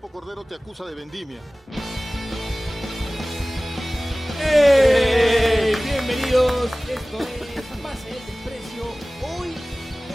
Campo Cordero te acusa de vendimia. ¡Hey! Bienvenidos, esto es Pase el Desprecio. Hoy,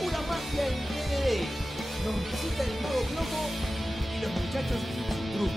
una magia en TND. Nos visita el mago Plomo y los muchachos hacen su truco.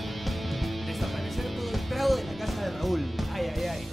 Desaparecer todo el trago de la casa de Raúl. Ay, ay, ay.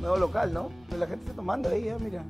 Nuevo local, ¿no? Pero la gente está tomando ahí, eh, mira.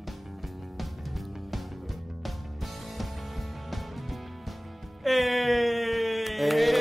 ¡Eh!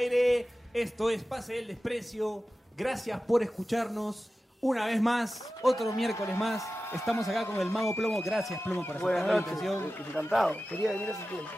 Aire. Esto es Pase el Desprecio. Gracias por escucharnos. Una vez más, otro miércoles más. Estamos acá con el Mago Plomo. Gracias, Plomo, por aceptar Buenas la noches. invitación. Encantado. Quería venir hace tiempo.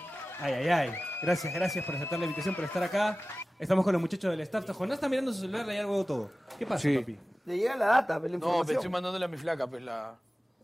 Ay, ay, ay. Gracias, gracias por aceptar la invitación, por estar acá. Estamos con los muchachos del staff. Jonás está mirando su celular y algo todo. ¿Qué pasa, Sí. papi? Le llega la data, pero la No, información. pero estoy mandándole a mi flaca, pues la.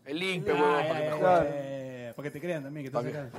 El link, pe, Ay, huevón, ay, para que ay, me eh, Para que te crean también que estás acá.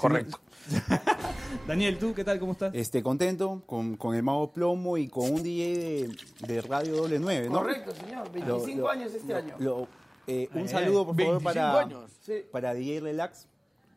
Correcto. Daniel, ¿tú qué tal? ¿Cómo estás? Este, contento con, con el Mago Plomo y con un DJ de, de Radio Doble 9, ¿no? Correcto, señor. 25 Lo- lo- años este año. lo- eh, un ay, saludo, por favor, 25 para, años. Sí. para DJ Relax.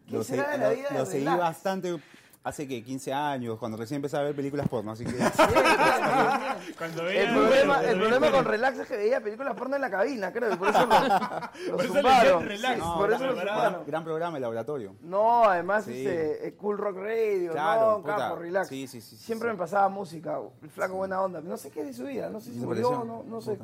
¿Qué Lo, será se- de la lo- vida de lo seguí Relax? bastante hace que 15 años, cuando recién empecé a ver películas porno, así que Sí, claro. Cuando El problema, el problema con Relax es que veía películas porno en la cabina, creo, y por eso lo, lo zumbaron. Relax. Sí, No, por eso gran, lo gran- zumbaron. gran programa, el laboratorio. No, además Sí. este, eh, Cool Rock Radio, Claro, no, puta. capo, relax. Sí, sí, sí, Siempre sí. me pasaba música, el flaco buena onda. No sé qué es de su vida, no sé si se murió, no, no sé.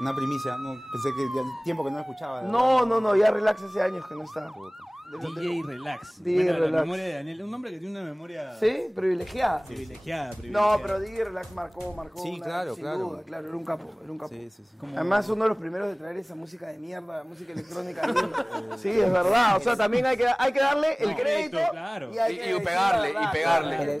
Una primicia, no, pensé que ya tiempo que no la escuchaba. No, verdad. no, no, ya Relax hace años que no está. Puta. DJ Relax. DJ Bueno, la Relax. memoria de Daniel. Un hombre que tiene una memoria ¿Sí? Privilegiada. privilegiada, privilegiada. No, pero DJ Relax marcó, marcó. Sí, una- claro, sin claro. duda, claro, era un capo, era un capo. Sí, sí, sí. Como- Además, uno de los primeros de traer esa música de mierda, música electrónica. sí, es verdad. O sea, también hay que, hay que darle el No, crédito. claro. Y, hay Y- que y decir pegarle, y pegarle. claro, El,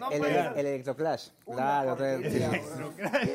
no el, el, el Electroclash. Claro.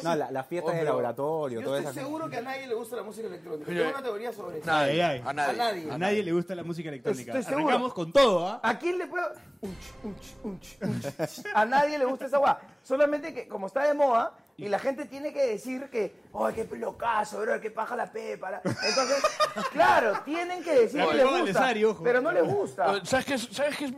No, la, la fiesta de laboratorio, Yo toda estoy esa seguro que a nadie le gusta la música electrónica. Tengo una teoría sobre eso. A nadie. A nadie. A nadie le gusta la música electrónica. Estoy seguro. Arrancamos con todo, ¿ah? ¿A quién le puedo.? Unch, unch, unch, unch. A nadie le gusta esa guay. Solamente que, como está de moda, y la gente tiene que decir que, ¡ay, qué pelocazo, bro! ¡Qué paja la pepa! la-". Entonces, claro, tienen que decir que les gusta. Pero no les gusta. Eh, ¿Sabes qué, es, ¿Sabes qué es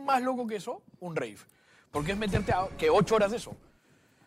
más loco que eso? Un rave. Porque es meterte a, que 8 horas de eso.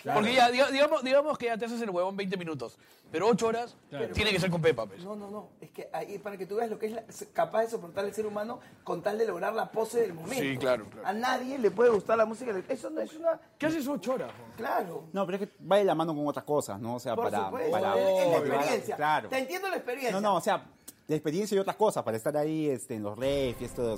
Porque ya, diga- digamos, digamos que ya te haces el huevón 20 minutos, pero 8 horas tiene que ser con Pepa, pues. No, no, no. Es que ahí para que tú veas lo que es la- capaz de soportar el ser humano con tal de lograr la pose del momento. Sí, claro, claro. A nadie le puede gustar la música. Eso no es una. ¿Qué haces 8 horas? jo? Claro. No, pero es que va de la mano con otras cosas, ¿no? O sea, Por para, supuesto. para es, es la experiencia. Claro. Te entiendo la experiencia. No, no, o sea, la experiencia y otras cosas, para estar ahí este, en los refs y esto, o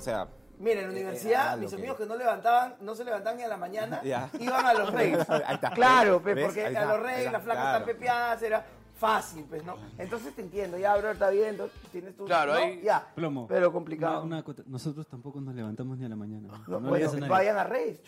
sea, Mira, en la universidad, ah, mis que- amigos que no levantaban, no se levantaban ni a la mañana, iban a los reyes. Ahí está. Claro, ¿Ves? porque Ahí a los reyes las flacas claro. están pepeadas, era fácil, pues, ¿no? Entonces te entiendo, ya, bro, está bien, tienes tu... Claro, ¿no? ahí- Ya, Plomo. pero complicado. Una- una acota- nosotros tampoco nos levantamos ni a la mañana. No, No, bueno, a vayan a reyes.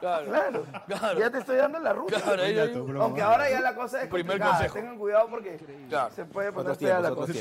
Claro. Claro, Claro. ya te estoy dando la ruta. Claro, ahí- ahí- Aunque ahora ya la cosa es Primer complicada, consejo. tengan cuidado porque Claro. se puede poner fea la cosa.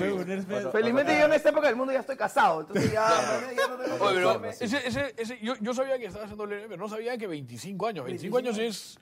Felizmente yo en esta época del mundo ya estoy casado, entonces ya, ya no tengo que Oye, pero ese, ese, ese, yo, yo sabía que estaba haciendo LN, pero no sabía que 25 años. 25 años es.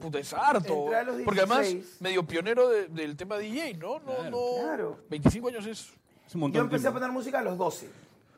Puta, es harto. A Porque además, 16. medio pionero de- del tema DJ, ¿no? no, no claro. 25 años es. Es un montón Yo de empecé a tiempo. poner música a los 12,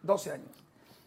12 años.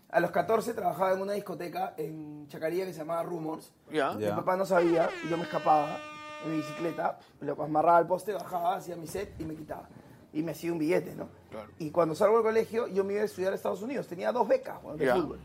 A los 14 trabajaba en una discoteca en Chacaría que se llamaba Rumors. Ya. Ya. Mi papá no sabía y yo me escapaba en mi bicicleta, lo amarraba al poste, bajaba, hacía mi set y me quitaba. Y me hacía un billete, ¿no? Claro. Y cuando salgo del colegio, yo me iba a estudiar a Estados Unidos. Tenía dos becas bueno, de Ya. fútbol.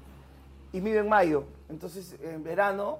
Y me iba en mayo. Entonces, en verano,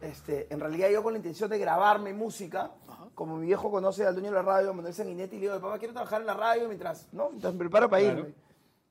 este, en realidad yo con la intención de grabarme música, como mi viejo conoce al dueño de la radio, Manuel Sanguinetti, le digo, papá, quiero trabajar en la radio mientras, ¿no? Mientras me preparo para irme.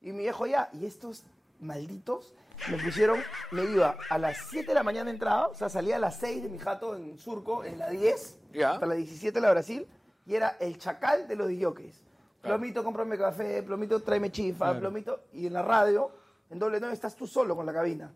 Y mi viejo ya, y estos malditos me pusieron, me iba a las 7 de la mañana entraba, o sea, salía a las 6 de mi jato en Surco, en la 10, Ya. hasta la 17 de la Brasil, y era el chacal de los DJs. Plomito, cómprame café, plomito, tráeme chifa, plomito, y en la radio, en doble 9 estás tú solo con la cabina.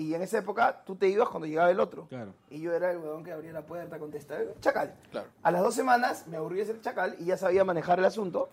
Y en esa época tú te ibas cuando llegaba el otro. Claro. Y yo era el huevón que abría la puerta, contestaba, chacal. Claro. A las dos semanas me aburrí de ser chacal y ya sabía manejar el asunto.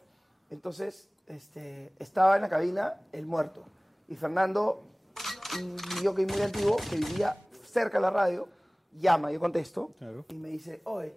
Entonces, este, estaba en la cabina el muerto. Y Fernando, un jockey muy antiguo que vivía cerca de la radio, llama, yo contesto, Claro. y me dice, oye,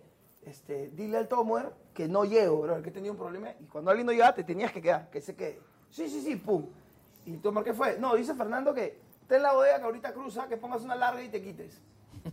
este, dile al Tomuer que no llego, bro, que tenía un problema. Y cuando alguien no llegaba, te tenías que quedar, que se quede. Sí, sí, sí, pum. ¿Y Tomuer qué fue? No, dice Fernando que ten la bodega que ahorita cruza, que pongas una larga y te quites.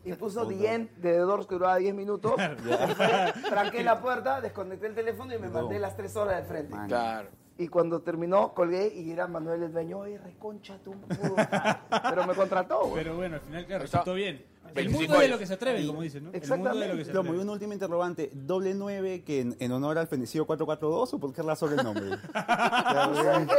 Y puso The End de The Doors que duraba 10 minutos. Tranqué la puerta, desconecté el teléfono y me mandé las 3 horas del frente. Man. Claro. Y cuando terminó, colgué y era Manuel el dueño. Oye, reconcha tú. puta". Pero me contrató, güey. Pero bueno, al final, claro, resultó bien. El 25 mundo de años. lo que se atreve, como dicen, ¿no? El mundo de lo que se y atreve. una última interrogante. ¿Doble 9 que en, en honor al fenecido 442 o por qué razón el nombre? ¿Tú sabes, que,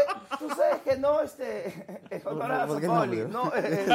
tú sabes que no, este, en honor a no, eh,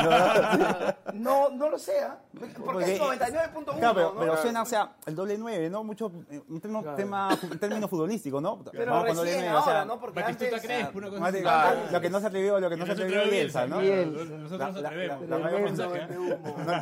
no, no lo sea, porque es 99.1, Claro, pero, ¿no? pero suena, o sea, el doble 9, ¿no? Mucho, eh, un, tema, tema- un término futbolístico, ¿no? Pero Vamos recién nueve, o sea, ahora, ¿no? Porque una cosa más de- Claro. Lo que no se atrevió, lo que no se atrevió Bielsa, ¿no? Nosotros nos atrevemos. ¿eh?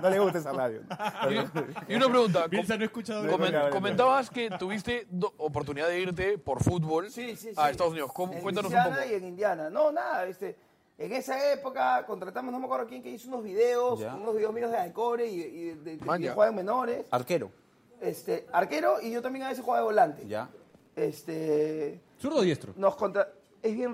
No le radio. Y una pregunta. Bielsa no comen- comentabas que tuviste oportunidad de irte por fútbol Sí, sí, sí. a Estados Unidos. ¿Cómo- En Cuéntanos un Luisiana poco. y en Indiana. No, nada, este, en esa época contratamos, no me acuerdo quién, que hizo unos videos, Ya. unos videos míos de Alcore y, y de, de, Man, menores. Arquero, Este, arquero y yo también a veces jugaba de volante. ya. Este, ¿Zurdo o diestro? nos contra... Es bien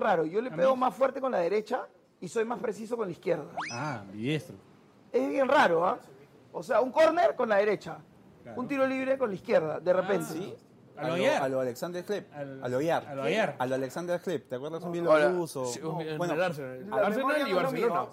raro, yo le pego más fuerte con la derecha y soy más preciso con la izquierda. Ah, diestro. Es bien raro, ¿ah? O sea, un corner con la derecha, Claro. un tiro libre con la izquierda, de repente. A lo Aguiar. A lo Alexander Klep. Al- A lo Oyar. a lo Aguiar. A lo Alexander Klep. ¿Te acuerdas un Ahora, bielorruso? sí, No, en bueno, el Arsenal. la Arsenal y es lo Barcelona.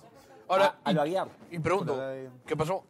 Ahora, a, a lo Aguiar. y pregunto, eh, ¿qué pasó?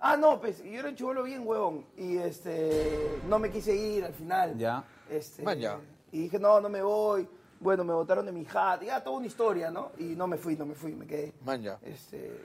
Ah, no, pues yo era un chivolo bien huevón y este, no me quise ir al final. Ya. Este, Man, ya. Y dije, no, no me voy. Bueno, me botaron de mi hat, ya toda una historia, ¿no? Y no me fui, no me fui, me quedé. Man, ya. Este,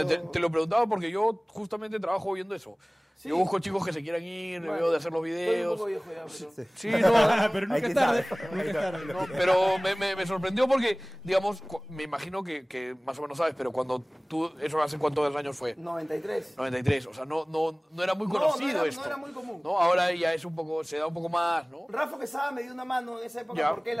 te, te lo preguntaba porque yo justamente trabajo viendo eso. Sí. Yo busco chicos que se quieran ir, Bueno, veo de hacer los Estoy un videos. poco viejo ya, pero- Sí, no, Pero nunca es tarde. Nunca no, pero me, me- me sorprendió porque, digamos, me imagino que, que más o menos sabes, pero cuando tú, ¿eso hace cuántos años fue? 93. 93, o sea, no, no, no era muy No, no conocido era- no esto. era muy común. ¿no? Ahora ya es un poco, se da un poco más, ¿no? Rafa Quesada me dio una mano en esa época Ya. porque él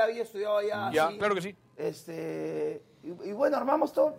había estudiado allá. Ya, así. claro que sí. Este, y, y bueno, armamos todo.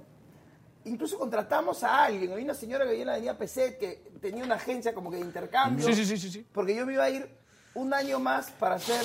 Incluso contratamos a alguien. Había una señora que vivía en la avenida Peset que tenía una agencia como que de intercambio. Sí, sí, sí, sí, sí. Porque yo me iba a ir un año más para hacer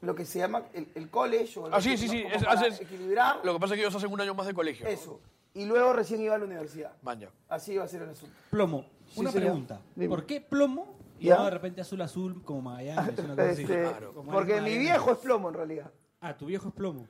lo que se llama el, el college. O Ah, sí, sí, sí. Como es- para haces- equilibrar Lo que pasa es que ellos hacen un año más de colegio. ¿no? eso. Y luego recién iba a la universidad. Maña. Así iba a ser el asunto. Plomo. Una señor. pregunta. Dime. ¿Por qué plomo y ¿Ya? no de repente azul azul como Magallanes? Una cosa así? Este, Como porque mi viejo es plomo en realidad. Ah, tu viejo es plomo.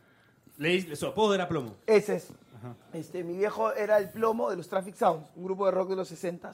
Le, su apodo era plomo. Ese es. Ajá. Este, mi viejo era el plomo de los Traffic Sounds, un grupo de rock de los 60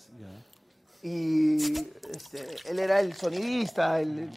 Y este, él era el sonidista. el-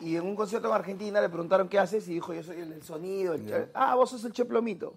y en un concierto en Argentina le preguntaron qué haces y dijo, yo soy el sonido. el che- ah, vos sos el Che Plomito.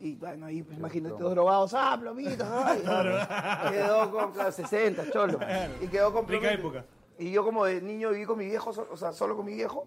Y bueno, ahí pues, imagínate todos drogados, ah, Plomito. ay, Quedó con claro, 60, cholo. Y quedó con Rica Plomito. época. Y yo como de niño viví con mi viejo, o sea, solo con mi viejo.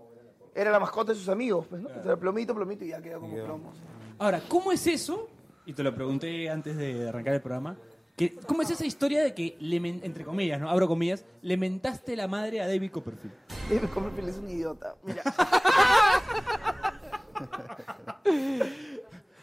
Era la mascota de sus amigos, pues, ¿no? Era Plomito, Plomito y ya quedó como plomo. Ahora, ¿cómo es eso? Y te lo pregunté antes de arrancar el programa. Que, ¿Cómo es esa historia de que, le men- entre comillas, ¿no? Abro comillas, le mentaste la madre a David Copperfield? David Copperfield es un idiota. Mira,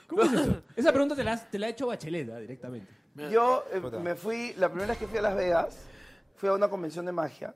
¿Cómo es eso? Esa pregunta te la, has- te la ha hecho Bachelet ah, directamente. yo eh, me fui, la primera vez que fui a Las Vegas, fui a una convención de magia.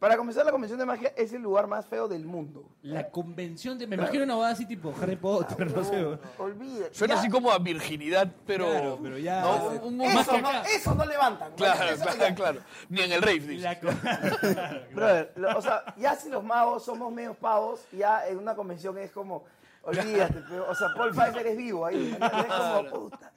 Para comenzar, la convención de magia es el lugar más feo del mundo. La convención de... Me imagino una boda así tipo Harry Potter, no sé. Olvídate. Suena Ya, así como a virginidad, pero. Claro, pero ya- ¿no? Un- un- más Eso que no, eso no levantan. Claro, Eso claro, ya- claro. Ni en el rave, dice. La co- Brother, lo- o sea, ya si los magos somos medios pavos, ya en una convención es como, olvídate, pero, o sea, Paul Pfeiffer es vivo ahí, es como, puta.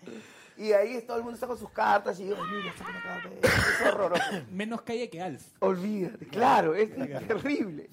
Y ahí todo el mundo está con sus cartas y yo, mira, que me acaba de ver", es horroroso. Menos calle que Alf. Olvídate, claro, es terrible.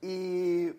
Y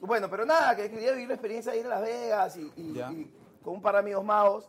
bueno, pero nada, que quería vivir la experiencia de ir a Las Vegas y, y- y con un par de amigos magos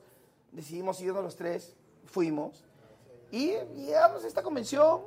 decidimos irnos los tres, fuimos y llegamos a esta convención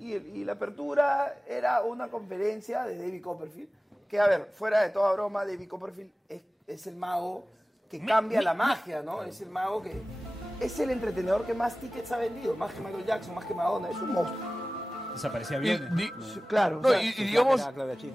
y, y la apertura era una conferencia de David Copperfield, que a ver, fuera de toda broma, David Copperfield es, es el mago que cambia la magia, ¿no? Es el mago que es el entretenedor que más tickets ha vendido, más que Michael Jackson, más que Madonna, es un monstruo. Desaparecía Y, bien. di- Claro. o no, sea, y, y digamos,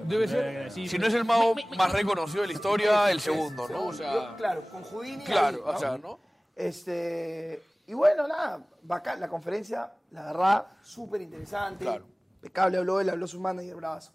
debe ser, si no es el mago más reconocido de la historia, el segundo, ¿no? O Yo, sea, claro, con Houdini. claro, ahí, o sea, ¿no? Este, y bueno, nada, bacán, la conferencia, la verdad, súper interesante. Claro. Impecable, habló él, habló su manager, bravazo.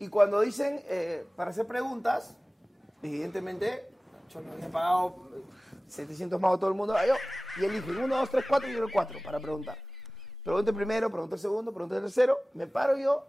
Y cuando dicen, eh, para hacer preguntas, evidentemente, yo no había pagado 700 magos todo el mundo. yo, y eligen 1, 2, 3, 4 y yo el 4 para preguntar. Pregunto el primero, pregunto el segundo, pregunto el tercero. Me paro yo.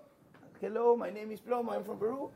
Hello, my name is Plomo, I'm from Peru.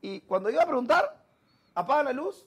Y cuando iba a preguntar, apagan la luz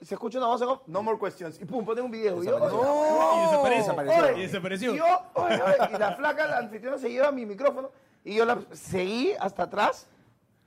y se escucha una voz no more questions. Y pum, ponen un video. Y yo, Y. Desapareció. Y desapareció. y yo, oye, oye, y la flaca, la anfitriona, se lleva mi micrófono y yo la seguí hasta atrás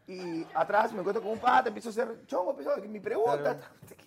y atrás me encuentro con un pata, empiezo a hacer chongo, empiezo a mi pregunta.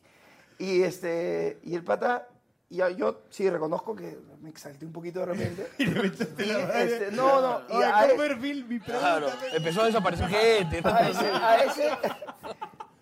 Y este, y el pata, y yo, yo sí reconozco que me exalté un poquito de repente. Y le metiste Y, la madre. este, no, no, y Oye, a- Copperfield, mi Claro, empezó a desaparecer gente. a ese, a ese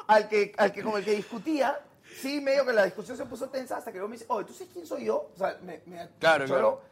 al que, al que con el que discutía, sí, medio que la discusión se puso tensa hasta que luego me dice, oye, ¿tú sabes quién soy yo? O sea, me, me Claro, choró. claro.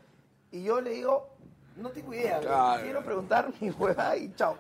Y yo le digo, no tengo idea. Claro. quiero preguntar mi hueva y chao.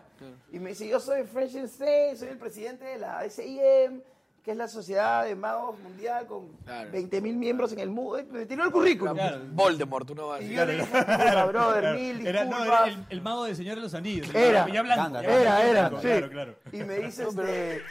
Y me dice, yo soy Frankenstein, soy el presidente de la SIM, que es la Sociedad de Magos Mundial con Claro. 20.000 miembros en el mundo. Me tiró el currículum. Claro. Voldemort, tú no vas a Y decir. yo le dije, puta, brother, mil Era, no, disculpas. era el, el mago del Señor de los Anillos. el Era. ya blanco, Gandalf. ya Era, era, blanco, sí. Claro, claro. Y me dice, este,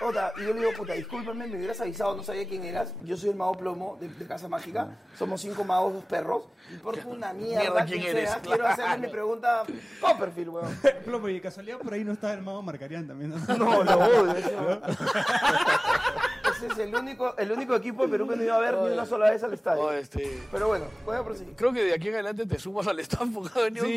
Ota, y yo le digo, puta, discúlpame, me hubieras avisado, no sabía quién eras. Yo soy el mago plomo de, de Casa Mágica. Somos cinco magos, dos perros. Me importa una mierda, Mierda, quién, ¿quién eres? sea. Quiero hacerle mi pregunta Copperfield, weón. Plomo, y de casualidad por ahí no estaba el mago Marcarián también. ¿no? No, lo odio. Ese, es el único, el único equipo de Perú que no iba a ver ni una sola vez al estadio. Oh, este, Pero bueno, voy a proseguir. creo que de aquí en adelante te sumas al staff porque ha venido Sí,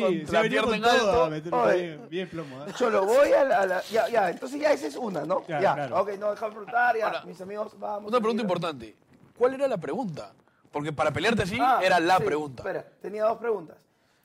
con se la ha venido pierna con en todo a alto. meter- Oye. bien, bien plomo. ¿eh? Cholo, voy a la, a la- Ya, ya, entonces ya esa es una, ¿no? Ya, ya, claro. ok, no, déjame preguntar, ya, Ahora, mis amigos, vamos. Una pregunta importante. ¿Cuál era la pregunta? Porque para pelearte así Ah, era la sí, pregunta. Espera, tenía dos preguntas.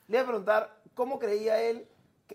Le iba a preguntar cómo creía él,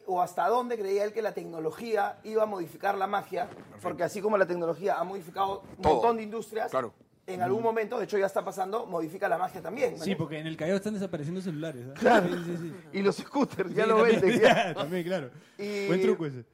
o hasta dónde creía él que la tecnología iba a modificar la magia, porque así como la tecnología ha modificado un Todo. montón de industrias, Claro. en algún momento, de hecho ya está pasando, modifica la magia también. ¿no? Sí, porque en el Callao están desapareciendo celulares. ¿eh? Claro. Sí, sí, sí. Y los scooters, ya Sí, lo también, venden. ya. También, claro. Y- Buen truco ese.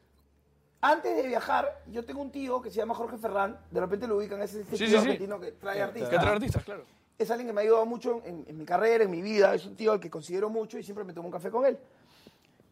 Antes de viajar, yo tengo un tío que se llama Jorge Ferrán, de repente lo ubican, es este Sí, tío sí, sí. argentino que trae artistas. Que trae artistas, claro. es alguien que me ha ayudado mucho en, en mi carrera, en mi vida, es un tío al que considero mucho y siempre me tomo un café con él.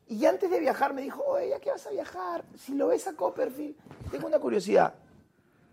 Y antes de viajar me dijo, oye, ya que vas a viajar, si lo ves a Copperfield, tengo una curiosidad.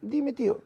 Dime, tío,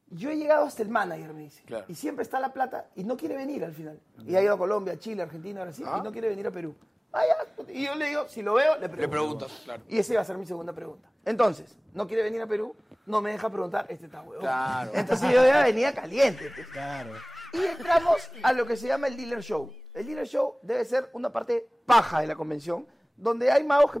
yo he llegado hasta el manager, me dice, Claro. y siempre está la plata y no quiere venir al final. Y ha ido a Colombia, Chile, Argentina, Brasil, Ah. y no quiere venir a Perú. Ah, ya. Y yo le digo, si lo veo, le pregunto. Le preguntas, claro. Y esa iba a ser mi segunda pregunta. Entonces, no quiere venir a Perú, no me deja preguntar, este está huevón. Claro. Entonces yo ya venía caliente. Claro. Y entramos a lo que se llama el dealer show. El dealer show debe ser una parte paja de la convención, donde hay magos que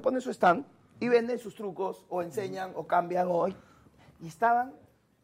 ponen su stand y venden sus trucos, o enseñan, o cambian, o... Y estaban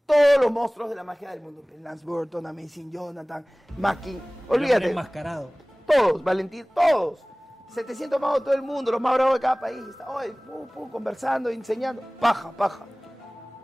todos los monstruos de la magia del mundo. Lance Burton, Amazing Jonathan, Mackie. Olvídate. enmascarado. Todos, Valentín, todos. 700 magos de todo el mundo, los más bravos de cada país. Está, oye, pum, pum, conversando, enseñando. Paja, paja.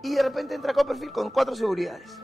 Y de repente entra Copperfield con cuatro seguridades.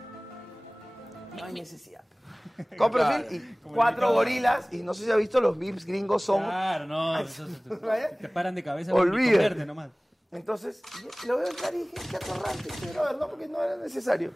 No hay necesidad. Copperfield y Como el cuatro gorilas. Y no sé si ha visto, los VIPs gringos son... Claro, no. eso- eso- Vaya. te paran de cabeza Olvídate. con nomás. Entonces, lo veo entrar y dije, qué atorrante, pero no, porque no era necesario.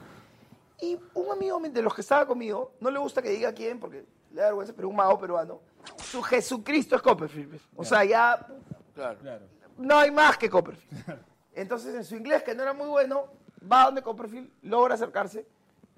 Y un amigo de los que estaba conmigo, no le gusta que diga quién, porque le da vergüenza, pero un mago peruano, su Jesucristo es Copperfield. pues. O sea, ya Claro. Claro. no hay más que Copperfield. Entonces, en su inglés, que no era muy bueno, va donde Copperfield, logra acercarse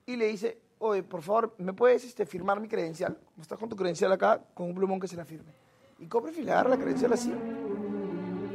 y le dice, oye, por favor, ¿me puedes este, firmar mi credencial? Como estás con tu credencial acá, con un plumón que se la firme. Y Copperfield le agarra la credencial así.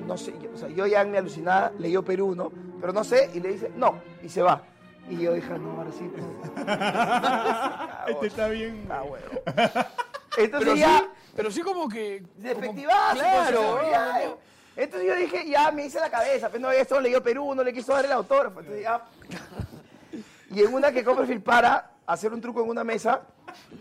No sé, yo, o sea, yo ya en mi alucinada leyó Perú, ¿no? Pero no sé, y le dice, no, y se va. Y yo dije, no, ahora sí. pues. Ah, Este está bien. Ah, bueno. Entonces Pero sí, ya, pero sí como que... despectivazo. Claro. entonces, ya, eh. Entonces yo dije, ya me hice la cabeza, pero no, esto leyó Perú, no le quiso dar el autógrafo. Entonces ya. Y en una que Copperfield para hacer un truco en una mesa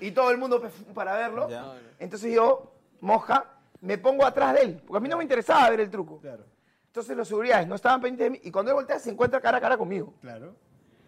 y todo el mundo para verlo. Ya. Entonces yo, moja, me pongo atrás de él, porque a mí no me interesaba ver el truco. Claro, Entonces los seguridades no estaban pendientes de mí y cuando él voltea se encuentra cara a cara conmigo. claro.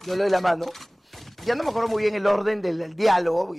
Yo le doy la mano. Ya no me acuerdo muy bien el orden del, del diálogo.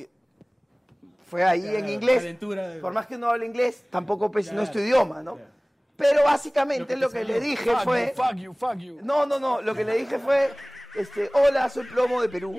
Fue ahí Claro, en inglés. calentura de- Por más que no hable inglés, tampoco pues, no Claro, es tu idioma, ¿no? claro. Pero básicamente Lo lo que que, te le dije Fuck fue... you, fuck you, fuck you. No, no, no. Lo que le dije fue, este, hola, soy Plomo de Perú.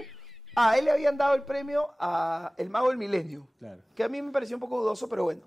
A él le habían dado el premio a El Mago del Milenio. Claro. Que a mí me pareció un poco dudoso, pero bueno.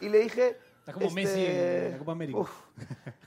Y le dije... este, Está como Messi en la Copa América. uf.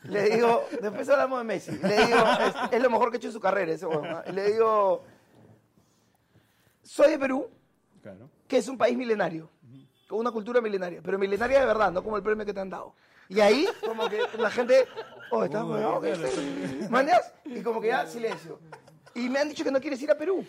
le digo, después hablamos de Messi. Le digo, es, es lo mejor que ha hecho en su carrera ese ¿ah? Y le digo, soy de Perú Claro. que es un país milenario, con una cultura milenaria, pero milenaria de verdad, no como el premio que te han dado. Y ahí, como que la gente, oh, estás. ¿Mañas? Y como que ya, silencio. Y me han dicho que no quieres ir a Perú.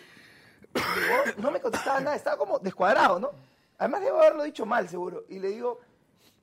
Digo, no me contestaba nada, estaba como descuadrado, ¿no? Además debo haberlo dicho mal, seguro. Y le digo,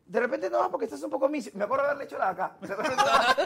de repente no vas porque estás un poco mis... Me acuerdo haberle hecho la de acá. De repente no vas.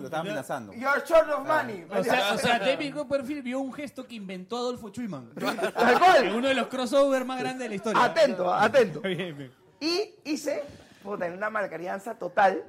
Lo estaba amenazando. You're short of money. O sea, o sea, David Copperfield vio un gesto que inventó Adolfo Schumann. Tal cual. Uno de los crossovers más grandes de la historia. Atento, atento. Bien, bien. Y hice, puta, en una malcrianza total,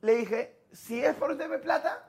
le dije, si es por usted plata,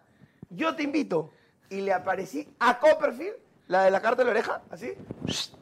yo te invito. Y le aparecí a Copperfield, la de la carta de la oreja, así,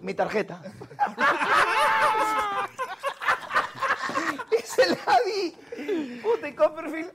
mi tarjeta. y se la di. Puta, y Copperfield,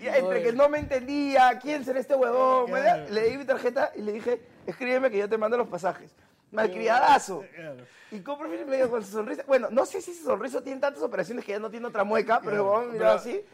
entre que no me entendía, quién será este huevón, ¿verdad? le di mi tarjeta y le dije, escríbeme que yo te mando los pasajes. Malcriadazo. Y Copperfield me dijo con su sonrisa. Bueno, no sé si esa sonrisa tiene tantas operaciones que ya no tiene otra mueca, pero el huevón miraba así.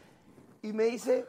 Y me dice,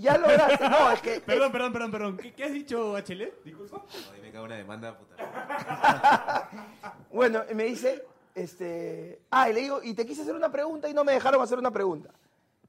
ya lograste. No, es que. Perdón, perdón, perdón, perdón. ¿Qué, qué has dicho, Bachelet? Disculpa. Ahí me cago una demanda, puta. Bueno, y me dice, este. Ah, y le digo, y te quise hacer una pregunta y no me dejaron hacer una pregunta.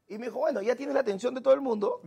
Y me dijo, bueno, ya tienes la atención de todo el mundo,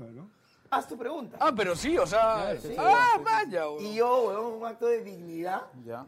haz tu pregunta. Ah, pero sí, o sea. ah, vaya, weón. Y yo, huevón, un acto de dignidad, Ya.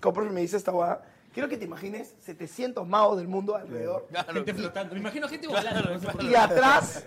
Copperfield me dice esta guada. Quiero que te imagines 700 magos del mundo alrededor. Gente flotando. Me imagino gente volando. Y atrás,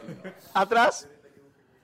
atrás,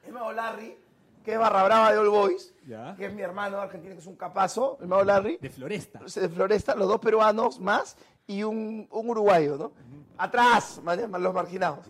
el mago Larry, que es barra brava de All Boys, Ya. que es mi hermano de Argentina, que es un capazo, el mago Larry, De Floresta. de Floresta, los dos peruanos más y un, un uruguayo, ¿no? Atrás, más los marginados.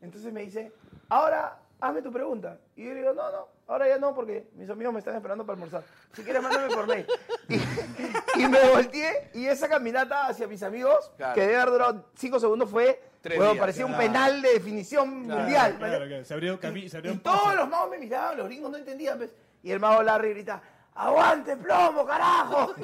Entonces me dice, ahora hazme tu pregunta. Y yo le digo, no, no, ahora ya no, porque mis amigos me están esperando para almorzar. Si quieres, mándame por mail. Y, y me volteé, y esa caminata hacia mis amigos, Claro. que debe haber durado cinco segundos, fue, días, parecía un claro. penal de definición mundial. ¿vale? Claro, claro. Se abrió cami- se abrió Y todos los magos me miraban, los gringos no entendían. ¿ves? Y el mago Larry grita, ¡aguante plomo, carajo!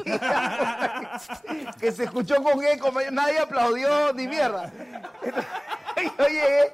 que se escuchó con eco, nadie aplaudió ni mierda. Entonces, yo llegué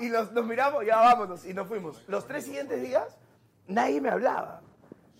y nos, nos miramos, ya vámonos, y nos fuimos. Los tres siguientes días, nadie me hablaba.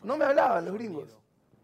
No me hablaban los gringos.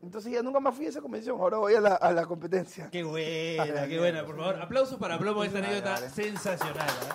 Entonces ya nunca más fui a esa convención, ahora voy a la, a la competencia. Qué buena, qué buena. Por favor, aplausos para Plomo esta anécdota sensacional. ¿eh?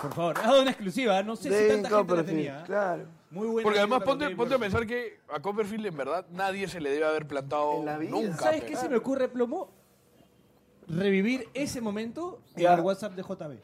Por favor, dado una exclusiva. No sé si tanta gente la tenía. ¿eh? claro. Muy buena. Porque además ponte, ponte a pensar que a Copperfield en verdad nadie se le debe haber plantado En la vida. nunca. ¿Sabes qué se me ocurre, Plomo? Revivir ese momento en el WhatsApp de JB.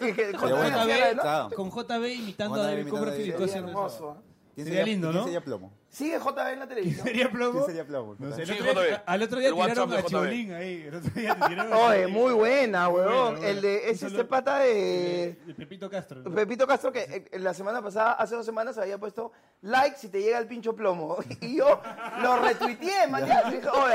El con bueno, JB, ¿no? claro. Con JB imitando JB a David Copperfield Sería haciendo hermoso. ¿Quién Sería sería- lindo, ¿Quién ¿no? sería plomo? Sigue JB en la televisión. ¿Sería Plomo? ¿Quién sería plomo? No sé, el Sí, otro día- JB. al otro día El tiraron a Chibolín ahí. El otro día tiraron a Oye, muy buena, weón. El de, es este pata de De Pepito Castro. ¿no? Pepito Castro que eh, en la semana pasada, hace dos semanas, había puesto like si te llega el pincho plomo. Y yo lo retuiteé, mañana. Dije, oye,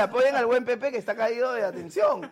apoyen al buen Pepe que está caído de atención.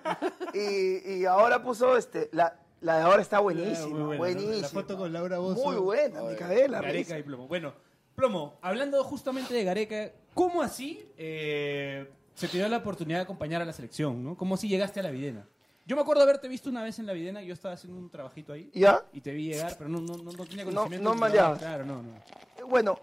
Y, y ahora puso este, la, la de ahora está buenísima, buena, ¿no? buenísima. La foto con Laura Bozzo. Muy buena, me cagué la Gareca y Plomo. Bueno, Plomo, hablando justamente de Gareca, ¿cómo así eh, se te dio la oportunidad de acompañar a la selección? ¿no? ¿Cómo así llegaste a la Videna? Yo me acuerdo haberte visto una vez en la Videna, yo estaba haciendo un trabajito ahí. ¿Ya? Y te vi llegar, pero no, no, no, no tenía No- conocimiento. no maleabas. Claro, no, no. Bueno,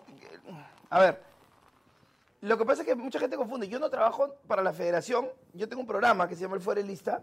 a ver. Lo que pasa es que mucha gente confunde. Yo no trabajo para la federación. Yo tengo un programa que se llama El Fuera de Lista,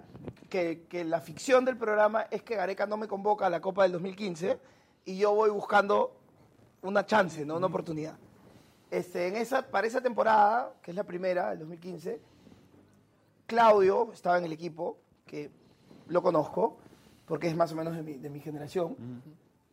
que, que la ficción del programa es que Gareca no me convoca a la Copa del 2015 y yo voy buscando una chance, ¿no? una oportunidad. Este, en esa, para esa temporada, que es la primera, el 2015, Claudio estaba en el equipo, que lo conozco, porque es más o menos de mi, de mi generación.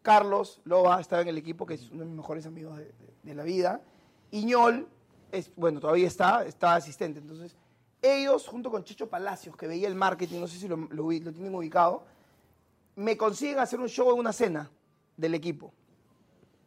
Carlos Loba estaba en el equipo, que es uno de mis mejores amigos de, de- de la vida. Iñol, es, bueno, todavía está, está asistente. Entonces, ellos, junto con Checho Palacios, que veía el marketing, no sé si lo, lo tienen ubicado, me consiguen hacer un show en una cena del equipo.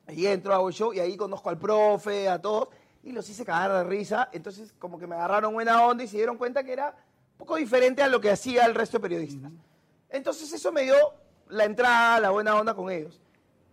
Y entro, hago el show y ahí conozco al profe, a todos, y los hice cagar de risa. Entonces, como que me agarraron buena onda y se dieron cuenta que era un poco diferente a lo que hacía el resto de periodistas. Entonces, eso me dio la entrada, la buena onda con ellos.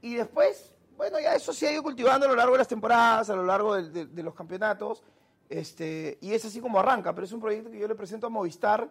Y después, bueno, ya eso se ha ido cultivando a lo largo de las temporadas, a lo largo de, de- de los campeonatos. Este, y es así como arranca, pero es un proyecto que yo le presento a Movistar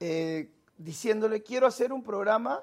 eh, diciéndole, quiero hacer un programa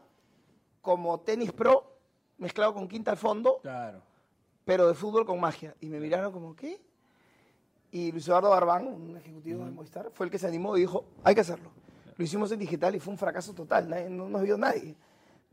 como Tenis Pro, mezclado con Quinta al fondo, Claro. pero de fútbol con magia. Y me miraron como, ¿qué? Y Luis Eduardo Barbán, un ejecutivo de Movistar, fue el que se animó y dijo, hay que hacerlo. Lo hicimos en digital y fue un fracaso total, no nos vio nadie.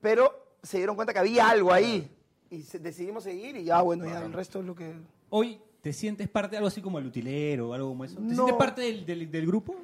Pero se dieron cuenta que había algo ahí y se- decidimos seguir y ya, bueno, ya el resto es lo que... Hoy te sientes parte de algo así como el utilero o algo como eso. ¿Te No. sientes parte del, del- del grupo?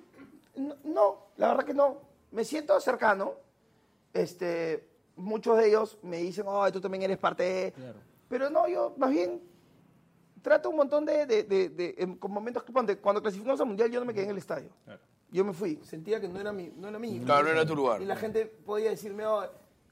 No, no, la verdad que no. Me siento cercano. Este, muchos de ellos me dicen, oh, tú también eres parte de... Claro. Pero no, yo más bien trato un montón de, de, de- con momentos que ponte, cuando clasificamos al mundial yo no me quedé en el estadio. Claro. Yo me fui, sentía que no era mi, no era mío. Claro, no era tu lugar. Y la gente podía decirme, oh,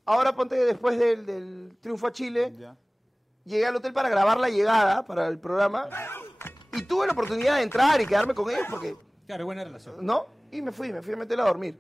ahora ponte después del, del triunfo a Chile, Ya. llegué al hotel para grabar la llegada para el programa y tuve la oportunidad de entrar y quedarme con ellos porque Claro, buena relación. ¿no? Y me fui, me fui a meter a dormir.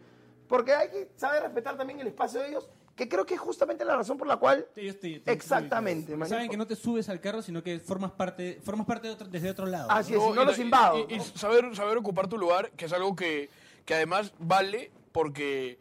Porque hay que saber respetar también el espacio de ellos, que creo que es justamente la razón por la cual... Ellos te- te- Exactamente, te- man. Saben que no te subes al carro, sino que formas parte, formas parte de otro- desde otro lado. Así es, No, si no y- los y- invado. Y, y ¿no? saber, saber ocupar tu lugar, que es algo que, que además vale porque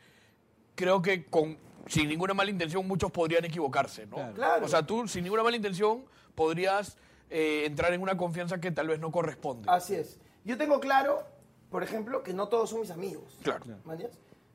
creo que con, sin ninguna mala intención muchos podrían equivocarse, ¿no? Claro. Claro. O sea, tú sin ninguna mala intención podrías eh, entrar en una confianza que tal vez no corresponde. Así es. Yo tengo claro, por ejemplo, que no todos son mis amigos. Claro. ¿Mañas?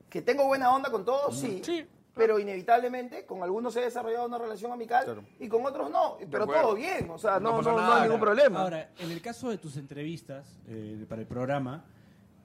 Que tengo buena onda con todos, sí. Sí. Pero inevitablemente con algunos he desarrollado una relación amical Claro. y con otros no. Pero todo bien, o sea, No no, no, hay ningún problema. Ahora, en el caso de tus entrevistas eh, para el programa,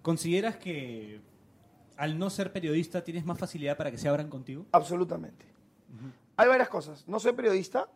¿consideras que al no ser periodista tienes más facilidad para que se abran contigo? Absolutamente. Hay varias cosas. No soy periodista.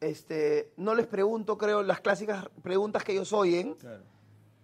este, no les pregunto, creo, las clásicas preguntas que ellos oyen. Claro.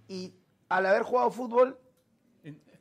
Y al haber jugado fútbol,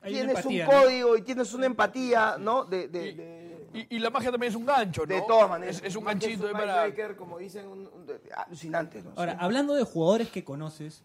hay tienes empatía, un ¿no? código y tienes una empatía, ¿no? De, de, Y, de- y- y la magia también es un gancho, ¿no? de todas maneras. Es, es un ganchito un ahí para... como dicen, un- un- de- alucinante. ¿no? Ahora, Sí. hablando de jugadores que conoces,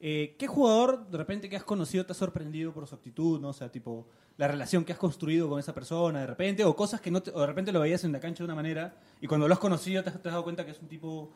eh, ¿qué jugador de repente que has conocido te ha sorprendido por su actitud, no? O sea, tipo, la relación que has construido con esa persona de repente, o cosas que no te- o de repente lo veías en la cancha de una manera, y cuando lo has conocido te has, te has dado cuenta que es un tipo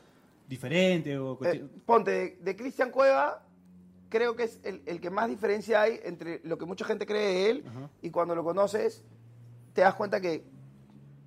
diferente, o... Eh, ponte, de, de Cristian Cueva, creo que es el, el que más diferencia hay entre lo que mucha gente cree de él Ajá. y cuando lo conoces te das cuenta que,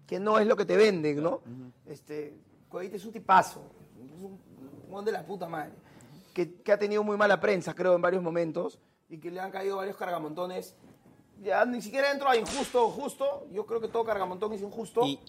que no es lo que te venden, ¿no? este, Cuevita es un tipazo, es un, un de la puta madre, que, que ha tenido muy mala prensa, creo, en varios momentos y que le han caído varios cargamontones. Ya ni siquiera dentro a injusto o justo, yo creo que todo cargamontón es injusto. Y,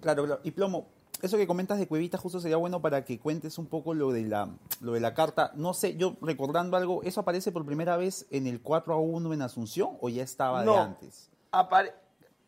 claro, claro. Y Plomo, eso que comentas de Cuevita justo sería bueno para que cuentes un poco lo de la, lo de la carta. No sé, yo recordando algo, ¿eso aparece por primera vez en el 4 a 1 en Asunción o ya estaba No. de antes? Apare-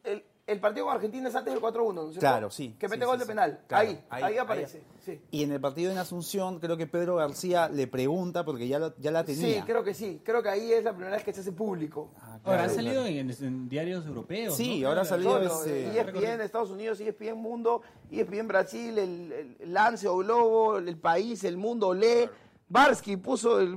el, el partido con Argentina es antes del 4-1, ¿no es cierto? Claro, sí, Que sí, mete sí, gol de sí. penal. Claro, ahí, ahí, ahí, ahí. aparece. Sí. Y en el partido en Asunción, creo que Pedro García le pregunta, porque ya, lo- ya la tenía. Sí, creo que sí. Creo que ahí es la primera vez que se hace público. Ah, claro, Ahora, ha salido en, en- en diarios europeos. Sí, ¿no? ahora ha salido ese- ESPN de Estados Unidos, ESPN Mundo, ESPN Brasil, el, el, Lance o Globo, el País, el Mundo, Le. Barsky puso el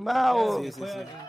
Mao. juega, que- claro,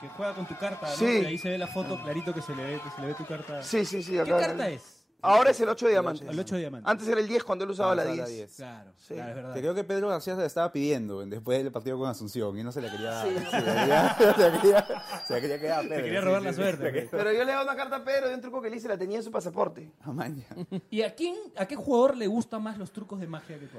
que juega con tu carta, ¿no? Sí. Ahí se ve la foto clarito que se le ve, que se le ve tu carta. Sí, sí, sí. ¿Qué carta es? Ahora es el 8 de diamantes. El 8 de diamante. Antes era el 10 cuando él usaba Ah, la usaba la 10. 10. Claro, Sí. claro, es verdad. Creo que Pedro García se la estaba pidiendo después del partido con Asunción y no se la quería, Sí. se la quería, se la quería, se la quería quedar a Pedro. Te quería robar sí, la sí. suerte. Pero yo le daba una carta a Pedro de un truco que le hice, la tenía en su pasaporte. Ah, ya. ¿Y a quién, a qué jugador le gustan más los trucos de magia que tú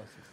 haces?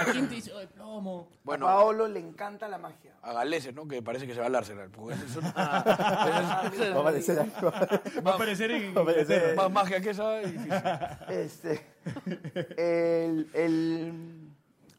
¿A quién te dice, oye, plomo? Bueno, a Paolo le encanta la magia. a Galeses, ¿no? Que parece que se va al Arsenal. porque una- Va a aparecer algo. Va a aparecer en Va a aparecer. más magia que esa Este, el, el,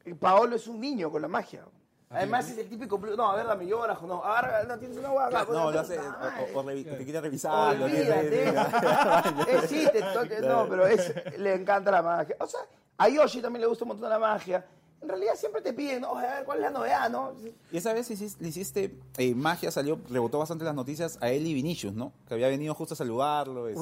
el Paolo es un niño con la magia. Además es el típico, no, a ver, dame lloras, no, ahora no tienes una hueá. acá, No, pues, lo hace, madre. o, o revi- te quiere revisar. Olvídate. Eh, sí, te no, pero es, le encanta la magia. O sea, a Yoshi también le gusta un montón la magia. En realidad siempre te piden, ¿no? A ver, ¿cuál es la novedad, no? Y esa vez hiciste, le hiciste eh, magia, salió, rebotó bastante las noticias a él y Vinicius, ¿no? Que había venido justo a saludarlo. este-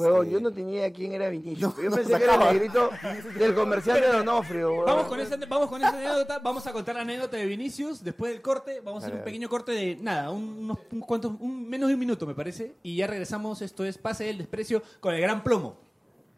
Huevón, yo no tenía quién era Vinicius. yo no pensé que era sacaba. el negrito del comercial de Donofrio. huevón. Vamos con, esa, vamos con esa anécdota, vamos a contar la anécdota de Vinicius. Después del corte, vamos a hacer un pequeño corte de nada, un- unos un cuantos, un- menos de un minuto me parece. Y ya regresamos, esto es Pase del Desprecio con el gran plomo.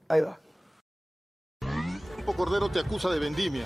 Ahí va. Cordero te acusa de vendimia.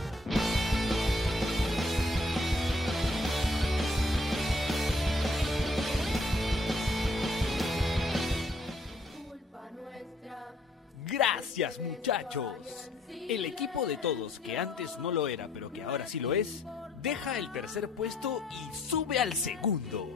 Muchachos. El equipo de todos que antes no lo era pero que ahora sí lo es, deja el tercer puesto y sube al segundo.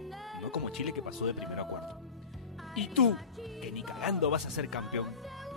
No como Chile que pasó de primero a cuarto. Y tú, que ni cagando vas a ser campeón,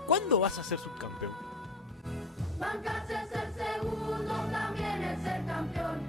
¿cuándo vas a ser subcampeón? Bancarse es ser segundo, también es ser campeón.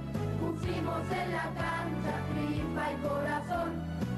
Pusimos en la cancha tripa y corazón.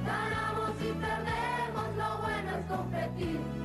Ganamos y perdemos, lo bueno es competir.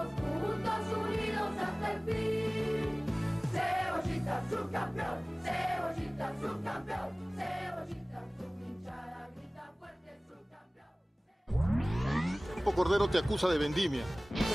Seguimos juntos, unidos hasta el fin. Cebollita subcampeón, cebollita subcampeón, cebollita subhinchada, grita fuerte subcampeón. Campo Cordero te acusa de vendimia.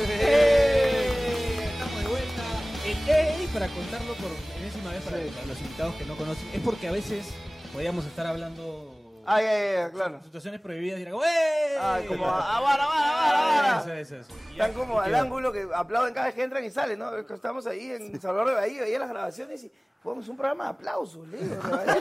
¡Eh! Estamos de vuelta. El EI, para contarlo por enésima vez para, para los invitados que no conocen, es porque a veces podíamos estar hablando Ay, ay, ay, claro. situaciones prohibidas y era como ¡eh! Ay, como a vara, vara, Eso, vara. eso, eso. Están ya- como al quedó. ángulo que aplauden cada vez que entran y salen, ¿no? Estamos ahí en Salvador de Bahía, veía las grabaciones y jugamos un programa de aplausos, le digo. Brother,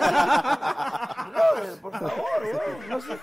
por favor, no sé.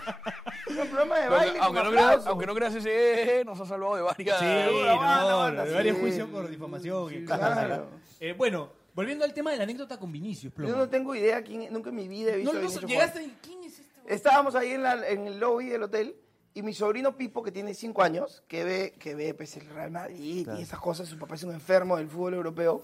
Es un programa de baile aunque, no creas, aunque no creas ese, eh, nos ha salvado de varias. Sí, no, banda, banda, de varios sí. juicios por difamación Sí, claro. Eh, bueno, volviendo al tema de la anécdota con Vinicius, Plomo. Yo no tengo idea quién, nunca en mi vida he visto No, a no, Vinicius llegaste ¿quién? Estábamos ahí en, la- en el lobby del hotel y mi sobrino Pipo, que tiene 5 años, que ve, que ve pues, el Real Madrid y esas cosas, su papá es un enfermo del fútbol europeo,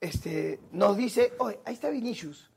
este, nos dice, oye, ahí está Vinicius.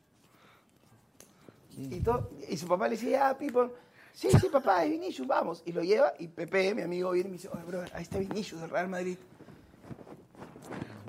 Y, todo- y su papá le decía, ah, Pipo, sí, sí, papá, es Vinicius, vamos. Y lo lleva y Pepe, mi amigo, viene y me dice, oye, brother, ahí está Vinicius del Real Madrid.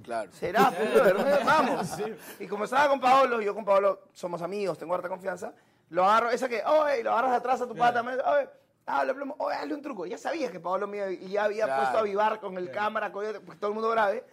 Claro. Será, pues, brother, vamos. Y como estaba con Paolo, yo con Paolo somos amigos, tengo harta confianza, lo agarro, esa que, oye, lo agarras atrás a tu pata, me oye, habla, plomo, oye, hazle un truco. Ya sabía que Paolo mío y ya había Claro. puesto a vivar con el cámara, con pues, todo el mundo grave.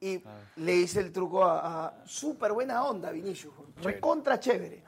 Y le hice el truco a, a súper buena onda, Vinicius. Recontra chévere.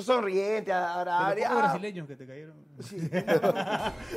Sonriente, De los ah, brasileños que te cayeron.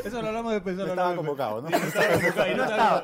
eso lo hablamos después. No lo estaba convocado, ¿no? después. Estaba convocado y no estaba-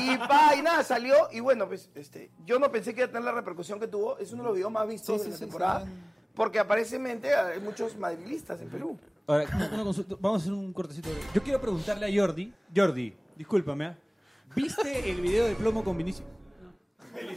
Y pa, y nada, salió. Y bueno, pues este, yo no pensé que iba a tener la repercusión que tuvo. Es uno de los videos más vistos Sí, de sí, la sí, temporada. Porque aparentemente hay muchos madrilistas en Perú. Ahora, una, una consulta. Vamos a hacer un cortecito. Yo quiero preguntarle a Jordi. Jordi, discúlpame. ¿ah? ¿Viste el video de plomo con Vinicius?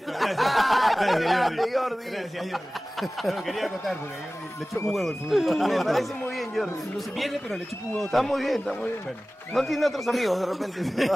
Grande, Jordi. Gracias, Jordi. No, quería contar porque a Jordi le chupa un huevo el fútbol. Me parece muy bien, Jordi. No se viene, pero le chupa un huevo. Está también. muy bien, está muy bien. Bueno. No tiene otros amigos de repente.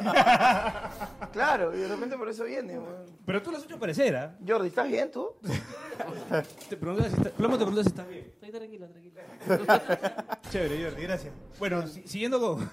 claro, y de repente por eso viene. weón. Pero tú lo has hecho parecer, ¿ah? Jordi, ¿estás bien tú? Te preguntas si está- Plomo te pregunta si estás bien. Estoy tranquilo, tranquilo. Chévere, Jordi, gracias. Bueno, si- siguiendo con.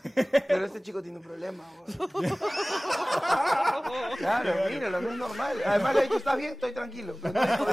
Pero este chico tiene un problema. weón. Claro, míralo, no es normal. Además le ha dicho, ¿estás bien? Estoy tranquilo. pero no estoy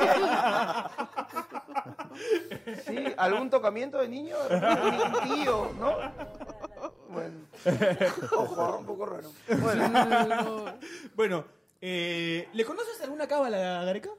bien. Sí, algún tocamiento de niño, un tío, ¿no? Bueno, ojo, un poco raro. Bueno, Bueno, eh, ¿le conoces alguna cábala a Gareca?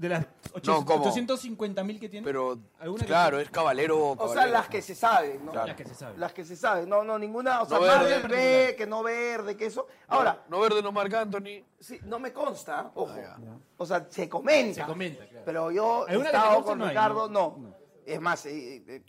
De las No, ¿cómo? 850 mil que tiene. Pero, ¿Alguna que claro, es caballero. o sea, las que se saben, ¿no? Las que se saben. Las que se saben, no, no, ninguna, o sea, No más verde. del B, que no verde, que eso. Ahora, No verde, no marca Anthony. sí, no me consta, ojo. Ah. O sea, se comenta. Se comenta, claro. Pero yo he ¿Alguna que te estado con no hay, Ricardo, no? no. Es más, eh, eh,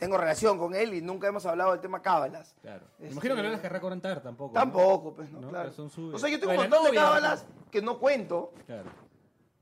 tengo relación con él y nunca hemos hablado del tema cábalas. Claro. Me Este, imagino que no las querrá contar tampoco. ¿no? Tampoco, pues, no, No, claro. son su- O sea, yo tengo un montón de cábalas que no cuento. Claro.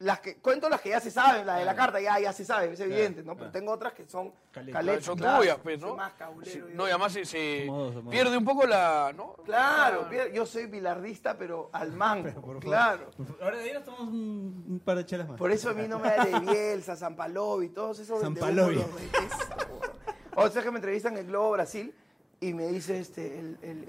Las que, cuento las que ya se saben, la de la carta ya, ya se sabe, es evidente, ¿no? Pero tengo otras que son Caletas. Son tuyas, pues, ¿no? más Sí, no, y además se, pierde un poco la. ¿no? Claro, pier- yo soy bilardista, pero al mango, Por claro. Ahora de ahí nos tomamos un, un par de chelas más. Por eso a mí no me da de Bielsa, San Palovi, todos esos San vendehumos Palovi. los detesto, weón. O sea que me entrevistan en el Globo Brasil y me dice este, el, el-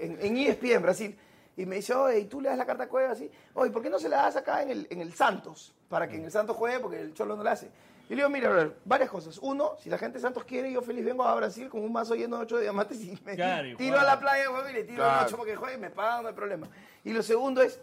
en, en ESPN Brasil, y me dice, oye, ¿y tú le das la carta a Cueva así? Oye, ¿por qué no se la das acá en el, en el Santos? Para que en el Santos juegue, porque el Cholo no la hace. Y le digo, mira, brother, varias cosas. Uno, si la gente de Santos quiere, yo feliz vengo a Brasil con un mazo lleno de ocho diamantes y me Claro, y tiro a la playa, weón, y le tiro Claro. el ocho porque juegue y me pagan, no hay problema. Y lo segundo es,